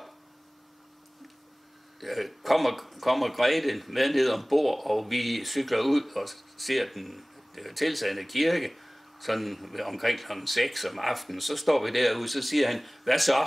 øh, kommer, kommer Grete med ned ombord, og vi cykler ud og ser den øh, tilsagende kirke, sådan omkring kl. 6 om aftenen. Så står vi derude, så siger han, hvad så?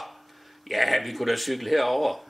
Ja, vi kunne da cykle herover.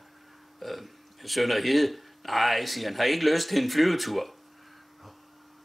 Øh, Sønder Hede. Nej, siger han, har I ikke lyst til en flyvetur?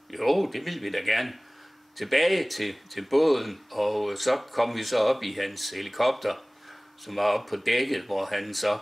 Jo, det vil vi da gerne. Tilbage til, til båden, og så kom vi så op i hans helikopter, som var oppe på dækket, hvor han så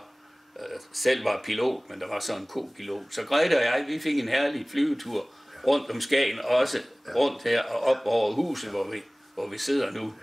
øh, selv var pilot, men der var så en co-pilot. Så Grete og jeg, vi fik en herlig flyvetur rundt om Skagen, og også rundt her og op over huset, hvor vi, hvor vi sidder nu.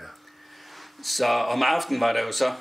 Så om aftenen var der jo så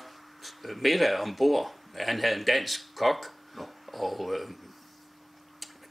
øh, middag ombord. Han havde en dansk kok, Nå. og øh,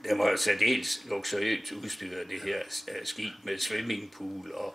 det var særdeles luksuriøst udstyret, det her øh, skib med swimmingpool og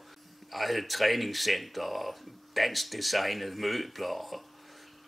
eget træningscenter og dansk designede møbler og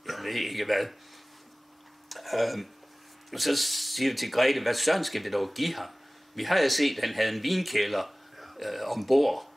jeg ved ikke hvad. Øhm, og så siger vi til Grete, hvad søren skal vi dog give ham? Vi har jo set, at han havde en vinkælder øh, ombord,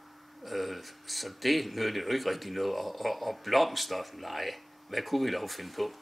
øh, så det nødte jo ikke rigtig noget. Og, og, og blomster, nej, hvad kunne vi dog finde på?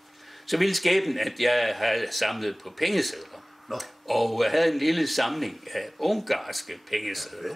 Så ville skæbnen, at jeg havde samlet på pengesedler Nå, og øh, havde en lille samling af ungarske pengesedler.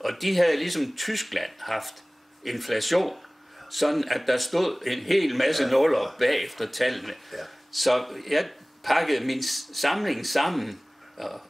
Og de havde ligesom Tyskland haft inflation, sådan at der stod en hel masse nuller bagefter tallene. Ja. Så jeg pakkede min samling sammen og,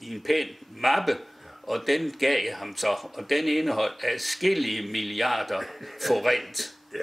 i en pæn mappe, og den gav jeg ham så, og den indeholdt adskillige milliarder forrent. ja,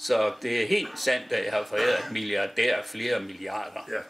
Så det er helt sandt, at jeg har foræret milliardær flere milliarder. ja.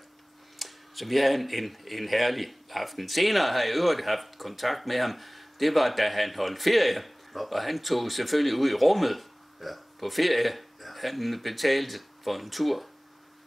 Så vi havde en, en, en herlig aften. Senere har jeg øvrigt haft kontakt med ham. Det var, da han holdt ferie, Nå. og han tog selvfølgelig ud i rummet ja. på ferie. Han betalte for en tur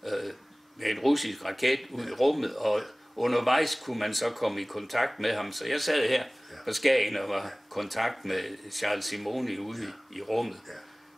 øh, med en russisk raket ud i rummet, og undervejs kunne man så komme i kontakt med ham. Så jeg sad her på Skagen og var i kontakt med Charles Simoni ude i, i rummet. Ja.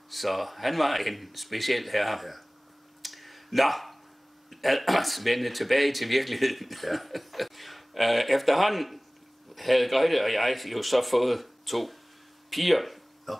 Så han var en speciel herre. Ja. Nå, lad os vende tilbage til virkeligheden. Ja. Øh, Efterhånden havde Grete og jeg jo så fået to piger. Nå.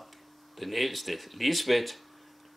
Den ældste, Lisbeth,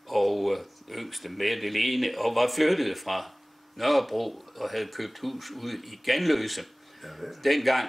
og øh, yngste, Mette Lene, og var flyttet fra Nørrebro og havde købt hus ude i Ganløse. Ja. Dengang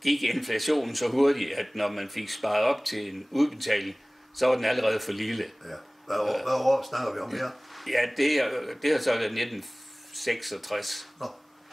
gik inflationen så hurtigt, at når man fik sparet op til en udbetaling, så var den allerede for lille. Ja. Hvad år, hvad år snakker vi om her? Ja, det er, det er så været 1966. Nå.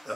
Ja.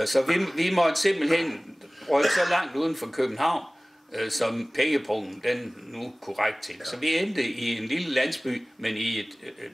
Øh, Så vi, vi måtte simpelthen rykke så langt uden for København, øh, som pengepunkten den nu korrekt til. Så vi endte i en lille landsby, men i et, et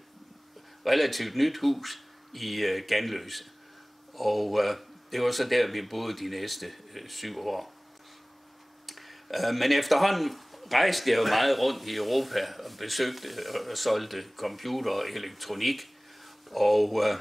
relativt nyt hus i øh, Ganløse. Og øh, det var så der, vi boede de næste øh, syv år. Øh, men efterhånden rejste jeg jo meget rundt i Europa og besøgte og solgte computer og elektronik. Og øh,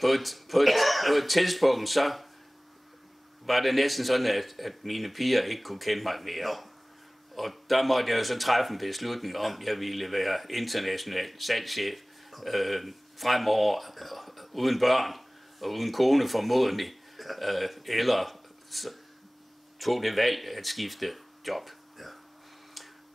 på et, på, et, på et tidspunkt, så var det næsten sådan, at, at mine piger ikke kunne kende mig mere. Og der måtte jeg jo så træffe en beslutning om, at jeg ville være international salgschef øh, fremover, øh, uden børn og uden kone formodentlig, øh, eller så tog det valg at skifte job. Ja.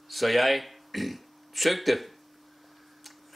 Så jeg søgte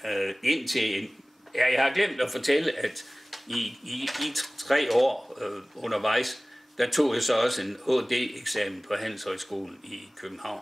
øh, ind til en... Ja, jeg har glemt at fortælle, at i, i, i tre år øh, undervejs, der tog jeg så også en HD-eksamen på Handelshøjskolen i København.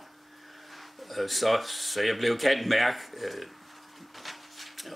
Øh, så, så jeg blev kendt mærk. Øh,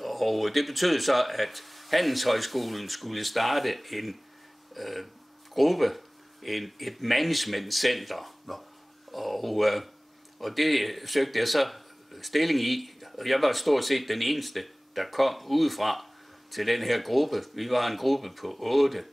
og det betød så, at Handelshøjskolen skulle starte en øh, gruppe, en, et managementcenter. Og, øh, og det søgte jeg så stilling i, og jeg var stort set den eneste, der kom udefra til den her gruppe. Vi var en gruppe på otte,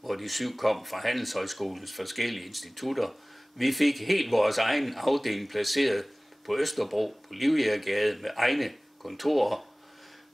hvor de syv kom fra Handelshøjskolens forskellige institutter. Vi fik helt vores egen afdeling placeret på Østerbro på Livjærgade med egne kontorer,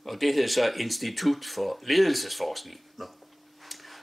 og det hed så Institut for Ledelsesforskning.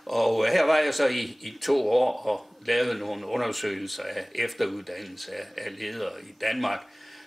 Og her var jeg så i, i to år og lavet nogle undersøgelser af efteruddannelse af, af ledere i Danmark.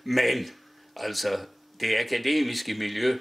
Men altså, det akademiske miljø,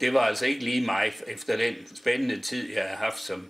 det var altså ikke lige mig efter den spændende tid, jeg har haft som,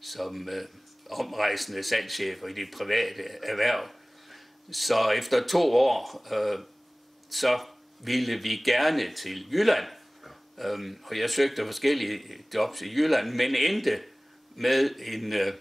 som øh, omrejsende salgschef i det private erhverv. Så efter to år, øh, så ville vi gerne til Jylland. Øhm, og jeg søgte forskellige jobs i Jylland, men endte med en øh,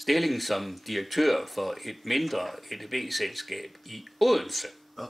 stilling som direktør for et mindre EDB-selskab i Odense. Nå.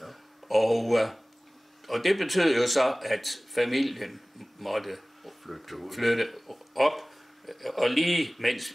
Ja. Og, øh, og det betød jo så, at familien måtte Flyt til ud. flytte op, og lige mens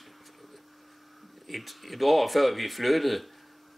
et, et år før vi flyttede,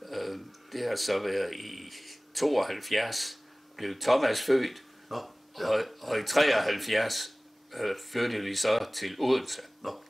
øh, det har så været i 72, blev Thomas født, Nå. Ja. og, og i 73 øh, flyttede vi så til Odense, Nå.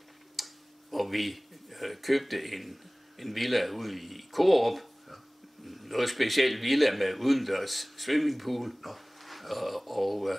og vi øh, købte en, en villa ude i Korup, noget specielt villa med udendørs swimmingpool, Nå. og, og, øh,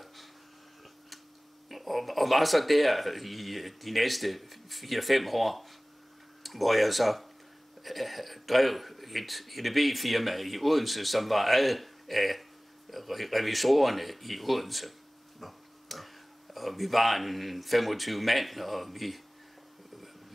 og, og var så der i øh, de næste 4-5 år, hvor jeg så øh, drev et EDB-firma i Odense, som var ejet af re- revisorerne i Odense. Nå. Ja. Og vi var en 25 mand, og vi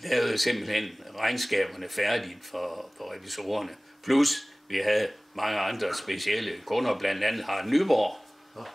lavede simpelthen regnskaberne færdigt for, for revisorerne. Plus, vi havde mange andre specielle kunder, blandt andet har Nyborg.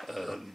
Øhm,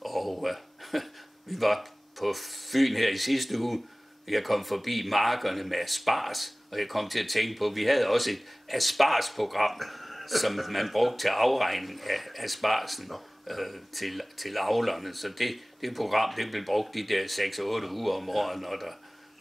og øh, vi var på Fyn her i sidste uge. Jeg kom forbi markerne med Aspars, og jeg kom til at tænke på, at vi havde også et Aspars-program, som man brugte til afregning af Asparsen øh, til, til avlerne. Så det, det program, det blev brugt de der 6-8 uger om året, når der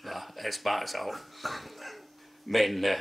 var Aspars avl. Men øh,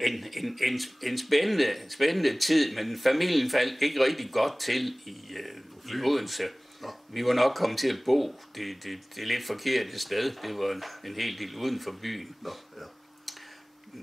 en, en, en, en spændende, spændende tid, men familien faldt ikke rigtig godt til i, øh, i Odense. Vi var nok kommet til at bo det, det, det lidt forkerte sted. Det var en, en hel del uden for byen. Nå. Ja.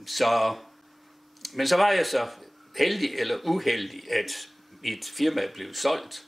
Så, men så var jeg så heldig eller uheldig, at mit firma blev solgt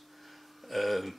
øh,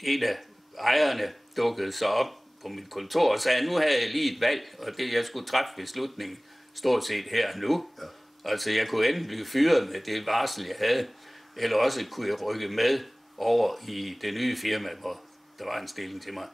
en af ejerne dukkede så op på mit kontor og sagde, at nu havde jeg lige et valg, og det jeg skulle træffe beslutningen stort set her og nu. Ja. Altså jeg kunne enten blive fyret med det varsel, jeg havde, eller også kunne jeg rykke med over i det nye firma, hvor der var en stilling til mig.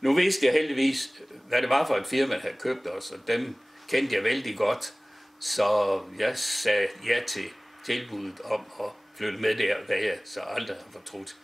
Nu vidste jeg heldigvis, hvad det var for et firma, der havde købt os, og dem kendte jeg vældig godt. Så jeg sagde ja til tilbuddet om at flytte med der, hvad jeg så aldrig har fortrudt.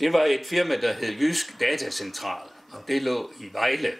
Det var et firma, der hed Jysk Datacentral, og det lå i Vejle.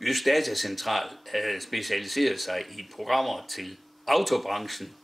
Jysk Datacentral havde specialiseret sig i programmer til autobranchen,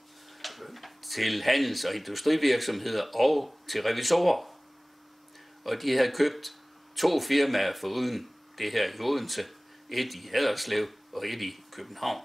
til handels- og industrivirksomheder og til revisorer. Og de havde købt to firmaer foruden det her i Odense, et i Haderslev og et i København.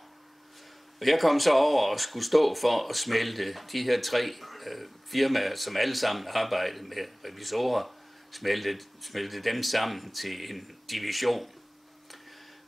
Og jeg kom så over og skulle stå for at smelte de her tre øh, firmaer, som alle sammen arbejdede med revisorer, smelte, smelte dem sammen til en division.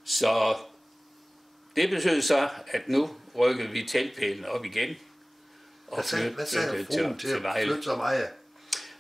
Så det betød så, at nu rykkede vi teltpælen op igen. Og hvad sagde, hvad sagde fruen til, til, at flytte som ejer?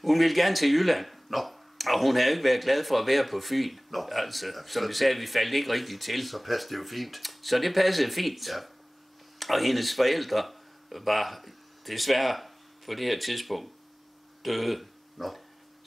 Hun ville gerne til Jylland. Nå. Og hun havde ikke været glad for at være på Fyn. Nå. Altså, ja, som vi sagde, vi faldt ikke rigtigt til. Så passede det jo fint. Så det passede fint. Ja. Og hendes forældre var desværre på det her tidspunkt døde.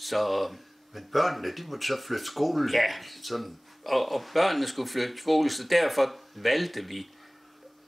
Så, Men børnene, de måtte så flytte skole. Ja. Sådan. og, og børnene skulle flytte skole, så derfor valgte vi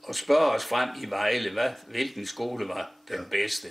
at spørge os frem i Vejle, hvad, hvilken skole var den ja. bedste.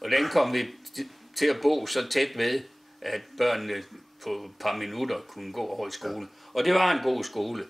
Og den kom vi til at bo så tæt ved, at børnene på et par minutter kunne gå over i skole. Ja. Og det var en god skole.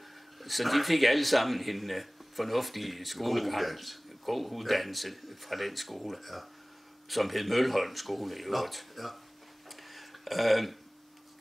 Så de fik alle sammen en uh, fornuftig skolegang. God uddannelse. God uddannelse ja. fra den skole. Ja. Som hed Mølholm skole i øvrigt. Nå, ja. Øh,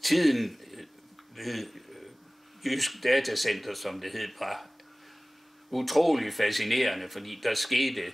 tiden øh, ved øh, Jysk Datacenter, som det hed, var utrolig fascinerende, fordi der skete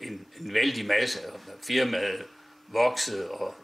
en, en vældig masse, og firmaet voksede, og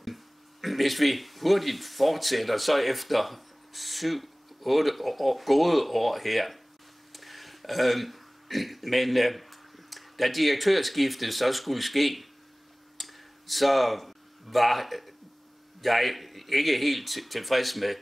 hvis vi hurtigt fortsætter, så efter 7-8 år, gode år her, øh, men øh, da direktørskiftet så skulle ske, så var jeg ikke helt tilfreds med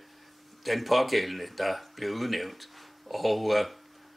den pågældende, der blev udnævnt. Og øh,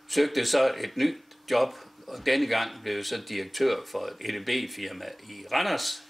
søgte så et nyt job, og denne gang blev jeg så direktør for et EDB-firma i Randers.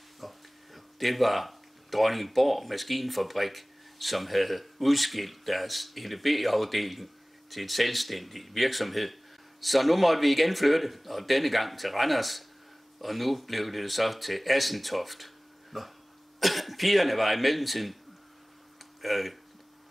Det var Dronningborg Maskinfabrik, som havde udskilt deres EDB-afdeling til et selvstændig virksomhed. Så nu måtte vi igen flytte, og denne gang til Randers, og nu blev det så til Assentoft. Pigerne var i mellemtiden øh,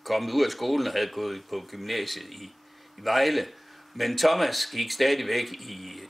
kommet ud af skolen og havde gået på gymnasiet i, i Vejle, men Thomas gik stadigvæk i,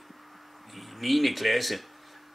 i 9. klasse,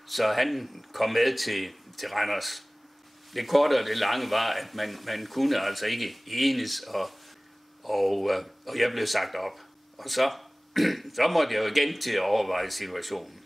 så han kom med til, til Randers. Det korte og det lange var, at man, man kunne altså ikke enes, og, og, øh, og jeg blev sagt op. Og så, så måtte jeg jo igen til at overveje situationen.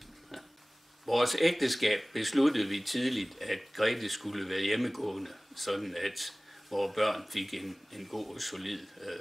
Vores ægteskab besluttede vi tidligt, at Grete skulle være hjemmegående, sådan at vores børn fik en, en god og solid øh,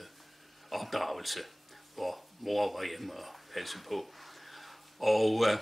opdragelse, hvor mor var hjemme og passe på. Og øh,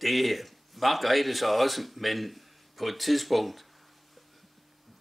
det var Grete så også, men på et tidspunkt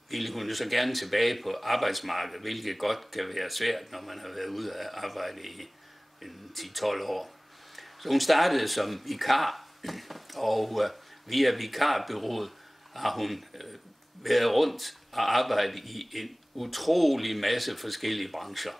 ville hun jo så gerne tilbage på arbejdsmarkedet, hvilket godt kan være svært, når man har været ude af arbejde i 10-12 år. Så hun startede som vikar, og øh, via vikarbyrået har hun øh, været rundt og arbejdet i en utrolig masse forskellige brancher.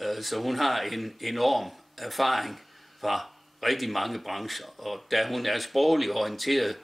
Øh, så hun har en enorm erfaring fra rigtig mange brancher, og da hun er sproglig orienteret,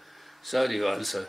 så er det jo altså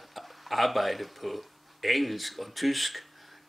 arbejde på engelsk og tysk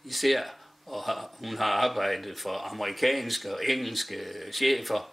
især, og har, hun har arbejdet for amerikanske og engelske chefer,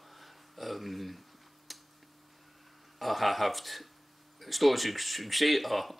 øhm, og har haft stor succes og,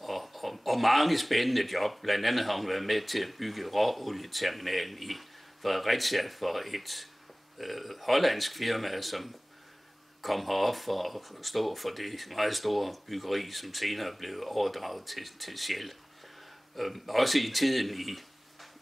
og, og, og mange spændende job. Blandt andet har hun været med til at bygge råolieterminalen i Fredericia for et øh, hollandsk firma, som kom herop for at stå for det meget store byggeri, som senere blev overdraget til, til Shell. Øh, også i tiden i,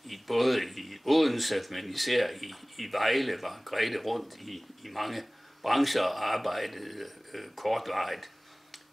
i både i Odense, men især i, i Vejle, var Grete rundt i, i mange brancher arbejdede øh, kortvarigt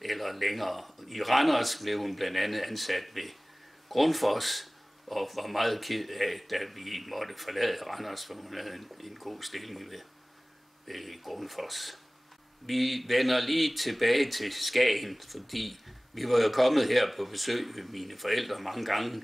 eller længere. I Randers blev hun blandt andet ansat ved Grundfos, og var meget ked af, da vi måtte forlade Randers, for hun havde en, en god stilling ved, ved Grundfos. Vi vender lige tilbage til Skagen, fordi vi var jo kommet her på besøg med mine forældre mange gange,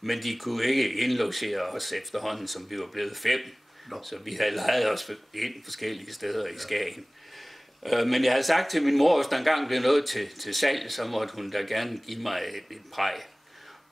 men de kunne ikke indlogere os efterhånden, som vi var blevet fem. No. Så vi havde lejet os ind forskellige steder i Skagen. Øh, men jeg havde sagt til min mor, hvis der engang blev noget til, til salg, så måtte hun da gerne give mig et, et præg.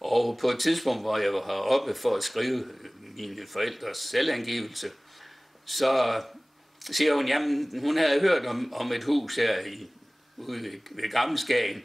Og på et tidspunkt, hvor jeg var heroppe for at skrive øh, mine forældres selvangivelse, så siger hun, jamen hun havde hørt om, om et hus her i, ude ved, Gammelskagen,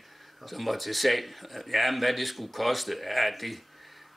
som var til salg. Jamen hvad det skulle koste, ja, det,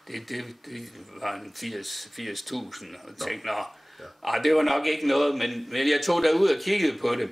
det, det, det var en 80, 80.000, og tænkte, nå, ja. ah, det var nok ikke noget, men, men jeg tog derud og kiggede på det.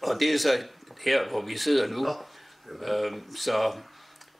Og det er så her, hvor vi sidder nu. Nå, øhm, så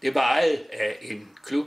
det var ejet af en klub,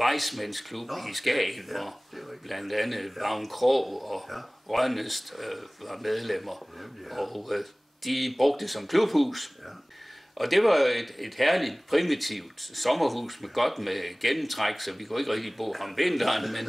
Weissmanns klub Nå, i Skagen, ja, hvor blandt andet ja. Vagn Krog og ja. Rønnest øh, var medlemmer. Ja, ja. Og øh, de brugte det som klubhus. Ja. Og det var et, et herligt, primitivt sommerhus med godt med gennemtræk, så vi kunne ikke rigtig bo om vinteren, men,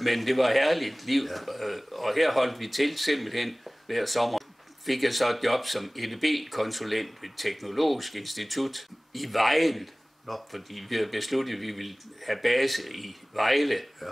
men det var herligt liv. Øh, og her holdt vi til simpelthen hver sommer. Fik jeg så et job som EDB-konsulent ved Teknologisk Institut i Vejen, Nå. fordi vi havde besluttet, at vi ville have base i Vejle. Ja.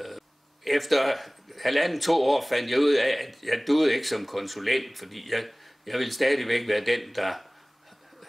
Øh, efter halvanden to år fandt jeg ud af, at jeg duede ikke som konsulent, fordi jeg, jeg ville stadigvæk være den, der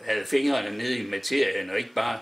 havde fingrene nede i materien, og ikke bare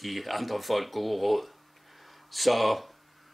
give andre folk gode råd. Så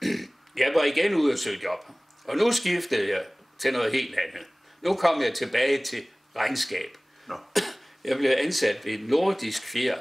jeg var igen ude og søge job. Og nu skiftede jeg til noget helt andet. Nu kom jeg tilbage til regnskab. Nå. Jeg blev ansat ved nordisk fjer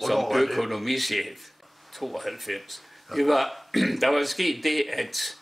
som økonomichef. 92. Det var, der var sket det, at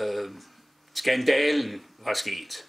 øh, skandalen var sket.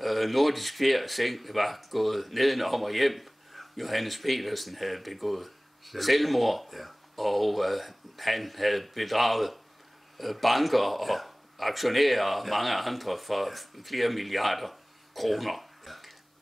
Ja. Øh, nordisk fjer var gået nedenom og hjem Johannes Petersen havde begået selvmord, selvmord ja. og øh, han havde bedraget øh, banker og ja. aktionærer og ja. mange andre for ja. flere milliarder kroner. Ja.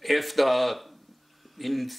Ja. Efter en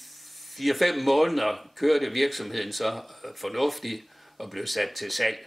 4-5 måneder kørte virksomheden så øh, fornuftigt og blev sat til salg.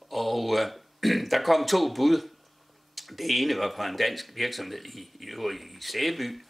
Og øh, der kom to bud. Det ene var fra en dansk virksomhed i, i, i Sæby,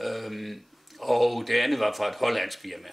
øhm, og det andet var fra et hollandsk firma.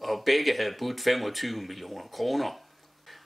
Og begge havde budt 25 millioner kroner.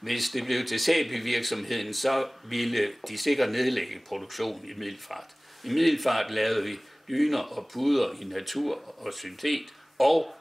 Hvis det blev til Sæby-virksomheden, så ville de sikkert nedlægge produktionen i Middelfart. I Middelfart lavede vi dyner og puder i natur og syntet, og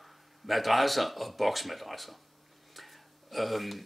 madrasser og boksmadrasser. Øhm,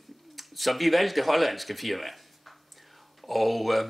så vi valgte det hollandske firma. Og øh,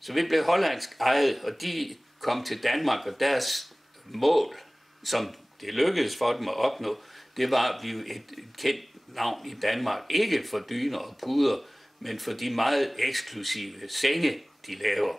så vi blev hollandsk ejet, og de kom til Danmark, og deres mål, som det lykkedes for dem at opnå, det var at blive et, et kendt navn i Danmark. Ikke for dyner og puder, men for de meget eksklusive senge, de laver.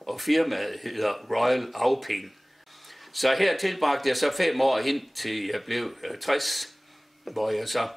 Og firmaet hedder Royal Auping. Så her tilbragte jeg så fem år ind til jeg blev øh, 60, hvor jeg så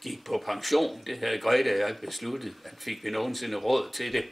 gik på pension. Det havde Grete og jeg besluttet, at fik vi nogensinde råd til det.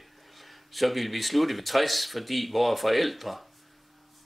Så ville vi slutte ved 60, fordi vores forældre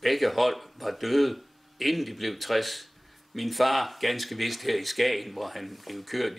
Begge hold var døde, inden de blev 60. Min far ganske vist her i Skagen, hvor han blev kørt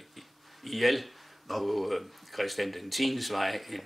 ihjel på øh, Christian den 10. vej en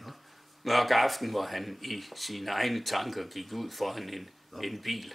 mørk aften, hvor han i sine egne tanker gik ud foran en, en bil.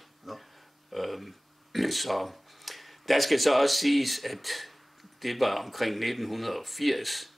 Øhm, så der skal så også siges, at det var omkring 1980.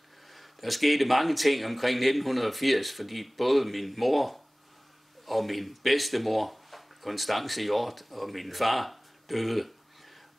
Der skete mange ting omkring 1980, fordi både min mor og min bedstemor Konstance Hjort og min far døde.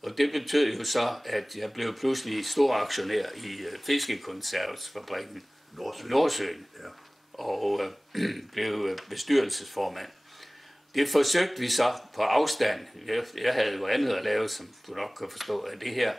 Og det betød jo så, at jeg blev pludselig stor aktionær i uh, fiskekonservsfabrikken Nordsøen, Nordsøen ja. og uh, blev uh, bestyrelsesformand. Det forsøgte vi så på afstand. Jeg, jeg havde jo andet at lave, som du nok kan forstå af det her,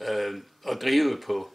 ja. uh, at drive på,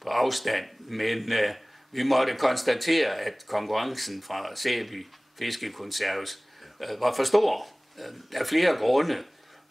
på afstand. Men uh, vi måtte konstatere, at konkurrencen fra Sæby Fiskekonserves øh, var for stor øh, af flere grunde.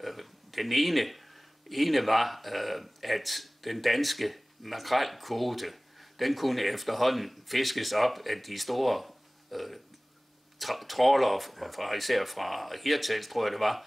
Øh, den ene, ene var, øh, at den danske makrelkvote, den kunne efterhånden fiskes op af de store øh, trålere, fra, især fra Hirtals, tror jeg det var,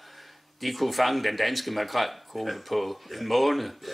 de kunne fange den danske makrelkvote ja. på en måned. Ja.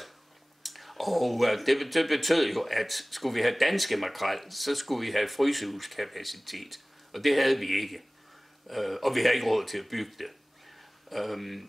Og øh, det, det betød jo, at skulle vi have danske makrel, så skulle vi have frysehuskapacitet. Og det havde vi ikke. Øh, og vi havde ikke råd til at bygge det. Øh,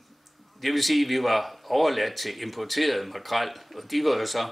det vil sige, at vi var overladt til importeret makrel, og de var jo så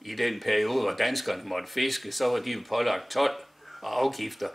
i den periode, hvor danskerne måtte fiske, så var de jo pålagt 12 og afgifter.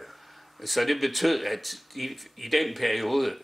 Så det betød, at de, i den periode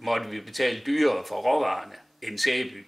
måtte vi betale dyrere for råvarerne end Sæby.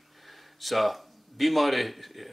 Så vi måtte øh,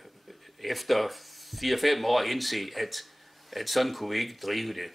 efter 4-5 år indse, at, at sådan kunne vi ikke drive det.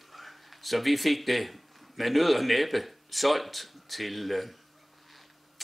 Så vi fik det med nød og næppe solgt til, øh,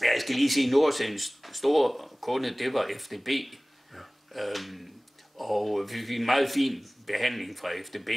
ja, jeg skal lige sige, Nordsjællands store kunde, det var FDB. Ja. Øhm, og vi fik en meget fin behandling fra FDB,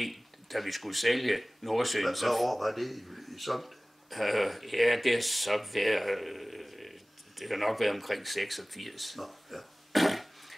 da vi skulle sælge Nordsjælland. Hvad, hvad år var det, I, solgte? Øh, ja, det er så været, øh, det har nok været omkring 86. Nå, ja.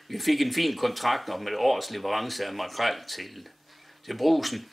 Vi fik en fin kontrakt om et års leverance af makrel til, til brusen,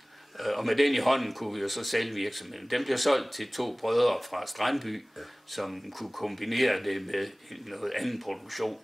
og med den i hånden kunne vi jo så sælge virksomheden. Den blev solgt til to brødre fra Strandby, som kunne kombinere det med noget anden produktion.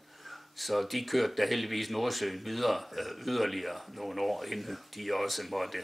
Så de kørte da heldigvis Nordsøen videre øh, yderligere nogle år, inden de også måtte,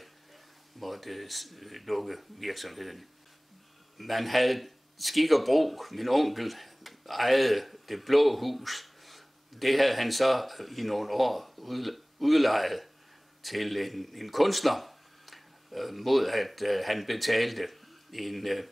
måtte øh, lukke virksomheden. Man havde skik og brug. Min onkel ejede det blå hus. Det havde han så i nogle år udlejet til en, en kunstner, øh, mod at øh, han betalte en, øh,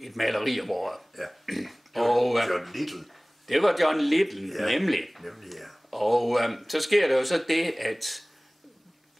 et maleri om året. Ja. og, øh, John Little. Det var John Little, ja, nemlig. nemlig ja. Og øh, så sker der jo så det, at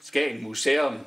Skagen Museum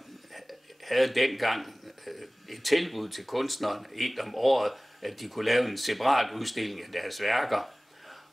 havde dengang øh, et tilbud til kunstneren et om året, at de kunne lave en separat udstilling af deres værker.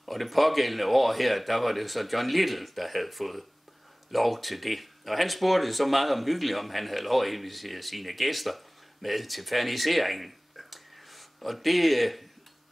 Og det pågældende år her, der var det så John Little, der havde fået lov til det. Og han spurgte så meget om hyggeligt, om han havde lov at invitere sine gæster med til ferniseringen. Og det,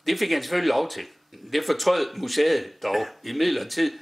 det fik han selvfølgelig lov til. Det fortrød museet dog i midlertid,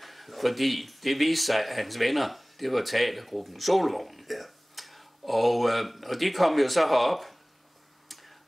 fordi det viste sig, at hans venner, det var teatergruppen Solvognen. Ja. Og, øh, og de kom jo så herop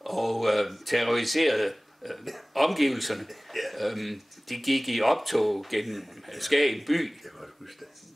og øh, terroriserede øh, omgivelserne. Ja. Øhm, de gik i optog gennem Skagen by.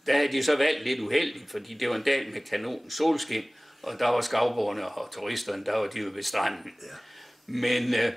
Der havde de så valgt lidt uheldigt, fordi det var en dag med kanon solskin, og der var skavborgerne og turisterne, der var de jo ved stranden. Ja. Men øh,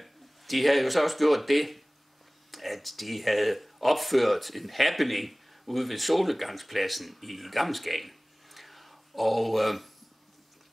de havde jo så også gjort det, at de havde opført en happening ude ved solgangspladsen i Gammelskagen. Og øh,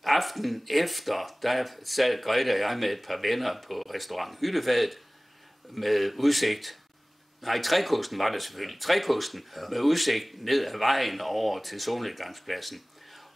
aften efter, der sad Greta og jeg med et par venner på restaurant Hyttefadet med udsigt. Nej, Trækosten var det selvfølgelig. Trækosten ja. med udsigt ned ad vejen over til solnedgangspladsen.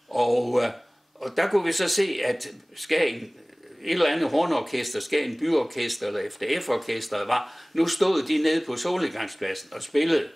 Og, øh, og der kunne vi så se, at Skagen et eller andet hornorkester, Skagen Byorkester eller FDF-orkester var, nu stod de nede på solnedgangspladsen og spillede.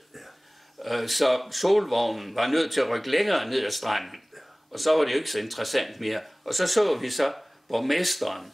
Ja. Øh, så solvognen var nødt til at rykke længere ned ad stranden. Ja. Og så var det jo ikke så interessant mere. Og så så vi så borgmesteren,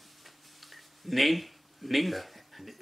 Ning, Ning ja.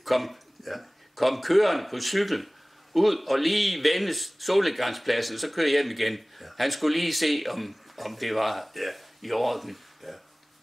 kom, ja. Kom kørende på cykel ud og lige vende solnedgangspladsen, så kører hjem igen. Ja. Han skulle lige se, om, om det var ja. i orden.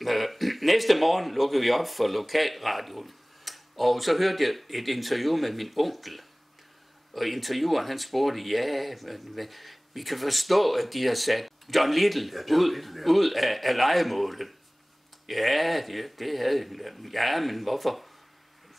Øh, næste morgen lukkede vi op for lokalradioen, og så hørte jeg et interview med min onkel. Og intervieweren han spurgte, ja, men, vi kan forstå, at de har sat John Little ja, John ud, Little, ja. ud af, af legemålet. Ja, det, det havde Ja, men hvorfor,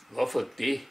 hvorfor det?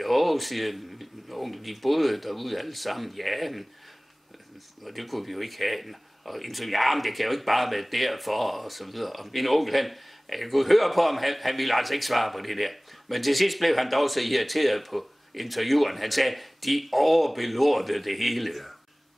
Jo, siger onkel, de boede derude alle sammen. Ja, men og det kunne vi jo ikke have og indtog, ja, men det kan jo ikke bare være derfor, og så videre. Og min onkel, han, jeg kunne høre på ham, han, han ville altså ikke svare på det der. Men til sidst blev han dog så irriteret på intervieweren. Han sagde, de overbelortede det hele. Ja.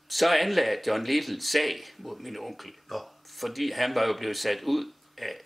Så anlagde John Little sag mod min onkel, Nå. fordi han var jo blevet sat ud af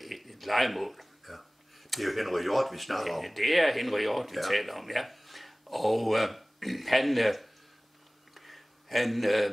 et, et legemål. Det er jo Henry Hjort, vi snakker om. Det er Henry Hjort, vi ja. taler om, ja. Og øh, han, øh, han øh,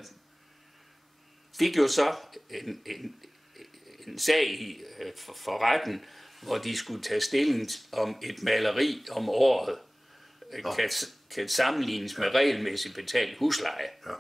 fik jo så en, en, en sag i, øh, for, for retten, hvor de skulle tage stilling om et maleri om året øh, kan, kan sammenlignes med regelmæssigt betalt husleje. Ja.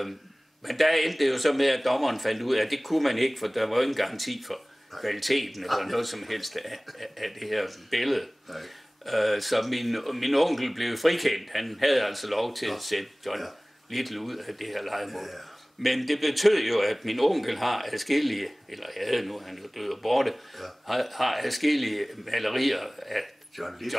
Øhm, men der endte det jo så med, at dommeren fandt ud af, at det kunne man ikke, for der var jo ingen garanti for, kvaliteten eller noget som helst af, af, af det her billede. Nej. Øh, så min, min onkel blev frikendt. Han havde altså lov til at sætte John ja. Little ud af det her legemål. Ja, ja. Men det betød jo, at min onkel har adskillige, eller havde nu han jo død og borte, ja. har, har adskillige malerier af John Little.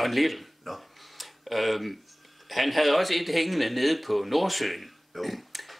John Little. No. Øhm, han havde også et hængende nede på Nordsøen. Jo.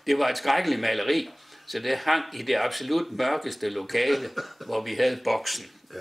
Det var et skrækkeligt maleri, så det hang i det absolut mørkeste lokale, hvor vi havde boksen. Ja.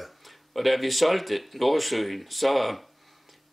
Og da vi solgte Nordsøen, så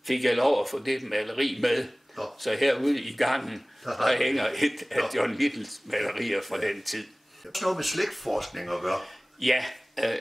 fik jeg lov at få det maleri med. Nå. Så herude i gangen, der hænger et af John Littles malerier fra ja. den tid. Det noget med slægtsforskning at gøre. Ja, øh,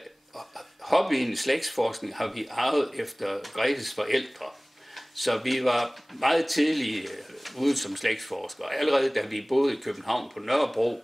hobbyen slægtsforskning har vi arvet efter Gretes forældre. Så vi var meget tidlige øh, ude som slægtsforskere. Allerede da vi boede i København på Nørrebro,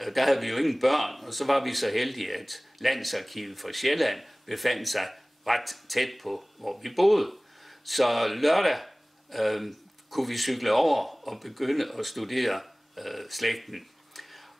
Øh, der havde vi jo ingen børn, og så var vi så heldige, at Landsarkivet for Sjælland befandt sig ret tæt på, hvor vi boede. Så lørdag øh, kunne vi cykle over og begynde at studere øh, slægten.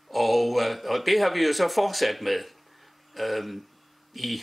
Og, øh, og det har vi jo så fortsat med øh, i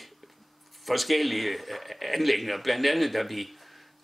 forskellige øh, anlægninger. Blandt andet, da vi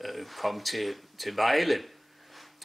øh, kom til, til Vejle,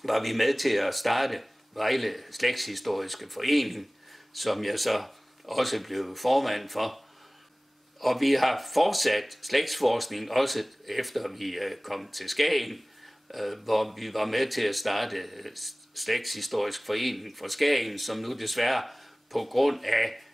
var vi med til at starte Vejle Slægtshistoriske Forening, som jeg så også blev formand for. Og vi har fortsat slægtsforskning også efter vi øh, kom til Skagen, øh, hvor vi var med til at starte øh, Slægtshistorisk Forening for Skagen, som nu desværre på grund af,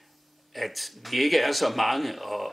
at vi ikke er så mange. Og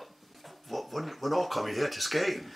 Hvornår kom I her til Skagen?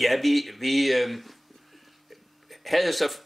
Ja, vi, vi øh, havde så...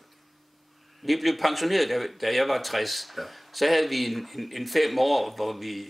Vi blev pensioneret, da, da jeg var 60. Ja. Så havde vi en, en, en fem år, hvor vi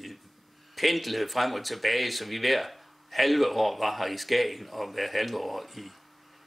pendlede frem og tilbage, så vi hver halve år var her i Skagen, og hver halve år i,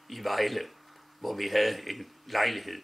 i Vejle, hvor vi havde en lejlighed.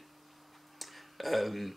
Øhm,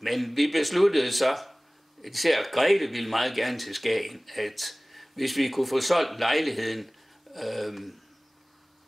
men vi besluttede så, især Grete ville meget gerne til Skagen, at hvis vi kunne få solgt lejligheden, øhm,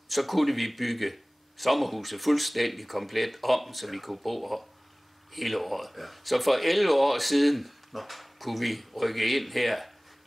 så kunne vi bygge sommerhuset fuldstændig komplet om, så vi kunne bo her hele året. Ja. Så for 11 år siden Nå. kunne vi rykke ind her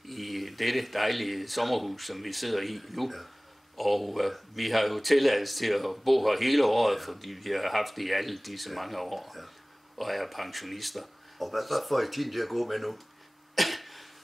i dette dejlige sommerhus, som vi sidder i nu. Ja. Og øh, vi har jo tilladelse til at bo her hele året, ja. fordi vi har haft det i alle disse ja. mange år, ja. og er pensionister. Og hvad, hvad får I tiden til at gå med nu?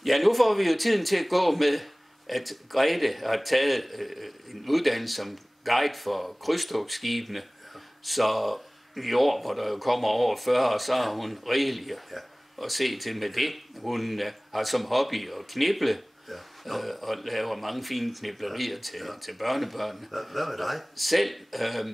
ja, nu får vi jo tiden til at gå med, at Grete har taget øh, en uddannelse som guide for krydstogsskibene, ja. så i år, hvor der jo kommer over 40, så er hun rigelig ja. at se til med det. Hun uh, har som hobby at knible, ja. uh, og laver mange fine kniblerier ja. til, ja. til børnebørnene. Hvad, hvad med dig? Selv uh,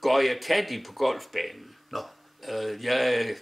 går jeg caddy på golfbanen. Nå. Uh, jeg,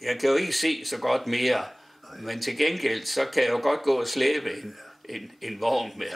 jeg kan jo ikke se så godt mere, Nej. men til gengæld, så kan jeg jo godt gå og slæbe en, ja. en, en vogn med,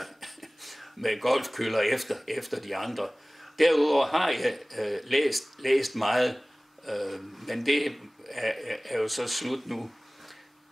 med golfkøller efter, efter de andre. Derudover har jeg øh, læst, læst meget, øh, men det er, er jo så slut nu.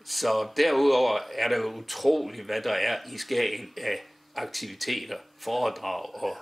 Så derudover er det jo utroligt, hvad der er i Skagen af aktiviteter, foredrag og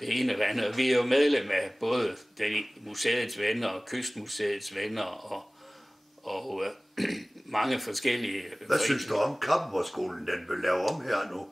det ene eller andet. Vi er jo medlem af både den museets venner og kystmuseets venner og, og øh, mange forskellige... Hvad synes du om Kampenborgskolen, den vil lave om her nu?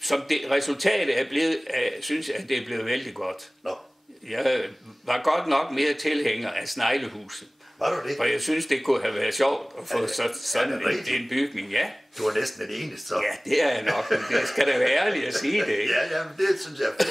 Som det, resultatet er blevet, er, synes jeg, at det er blevet vældig godt. Nå. Jeg var godt nok mere tilhænger af sneglehuset. Var du det? For jeg synes, det kunne have været sjovt at få så, sådan en, en bygning, ja. Du er næsten den eneste, så. Ja, det er jeg nok, men det skal da være ærligt at sige det, ikke? ja, ja, men det synes jeg er.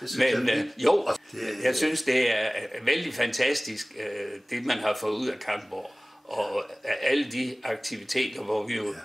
Det synes men jeg er øh, jo, det, jeg synes, det er vældig fantastisk, øh, det man har fået ud af Kampborg. Og alle de aktiviteter, hvor vi jo ja.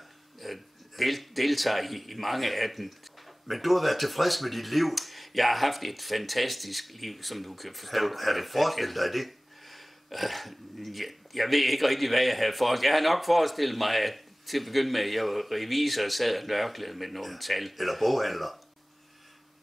Øh, del, deltager i, i mange af dem. Men du har været tilfreds med dit liv? Jeg har haft et fantastisk liv, som du kan forstå. Har, har du forestillet dig det? Uh, jeg, jeg ved ikke rigtig, hvad jeg havde forestillet. Jeg har nok forestillet mig, at til at begynde med, at jeg var revisor og sad og nørklede med nogle ja. tal. Eller boghandler.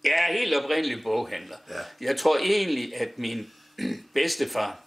Ja, helt oprindelig boghandler. Ja. Jeg tror egentlig, at min bedstefar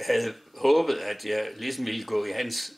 havde håbet, at jeg ligesom ville gå i hans,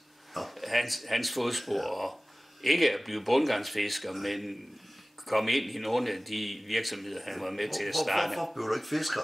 hans, hans fodspor ja. og ikke at blive bundgangsfisker, men komme ind i nogle af de virksomheder, han var med til at starte. Hvorfor blev du ikke fisker?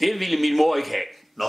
Det ville min mor ikke have. Nå.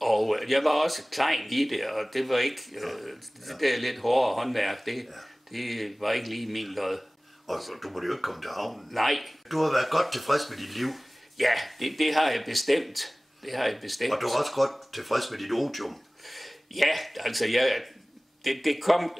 Og øh, jeg var også klein i det, og det var ikke, øh, det der lidt hårdere håndværk, det, ja. det var ikke lige min lod. Og du måtte jo ikke komme til havnen. Nej. Du har været godt tilfreds med dit liv. Ja, det, det har jeg bestemt. Det har jeg bestemt. Og du er også godt tilfreds med dit otium. Ja, altså jeg, det, det, kom,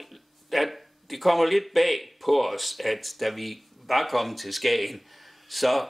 at, det kommer lidt bag på os, at da vi var kommet til Skagen, så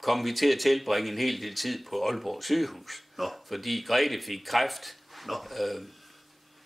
kom vi til at tilbringe en hel del tid på Aalborg sygehus. Nå. Fordi Grete fik kræft. Nå. Øh,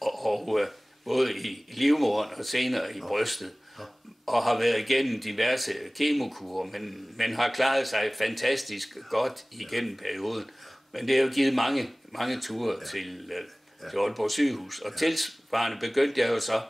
og, og øh, både i, livmoderen og senere i Nå. brystet. Nå. Og har været igennem diverse kemokurer, men, men har klaret sig fantastisk godt igennem perioden. Men det har jo givet mange, mange ture ja. til, øh, til Aalborg sygehus. Og ja. tilsvarende begyndte jeg jo så,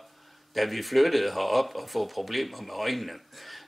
da vi flyttede herop og få problemer med øjnene.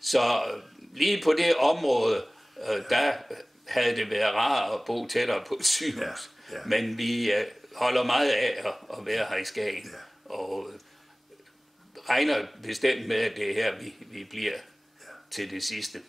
Så øh, lige på det område, øh, der havde det været rart at bo tættere på et sygehus. Ja, ja. Men vi øh, holder meget af at, at være her i Skagen. Ja. Og regner bestemt med, at det er her, vi, vi bliver ja. til det sidste.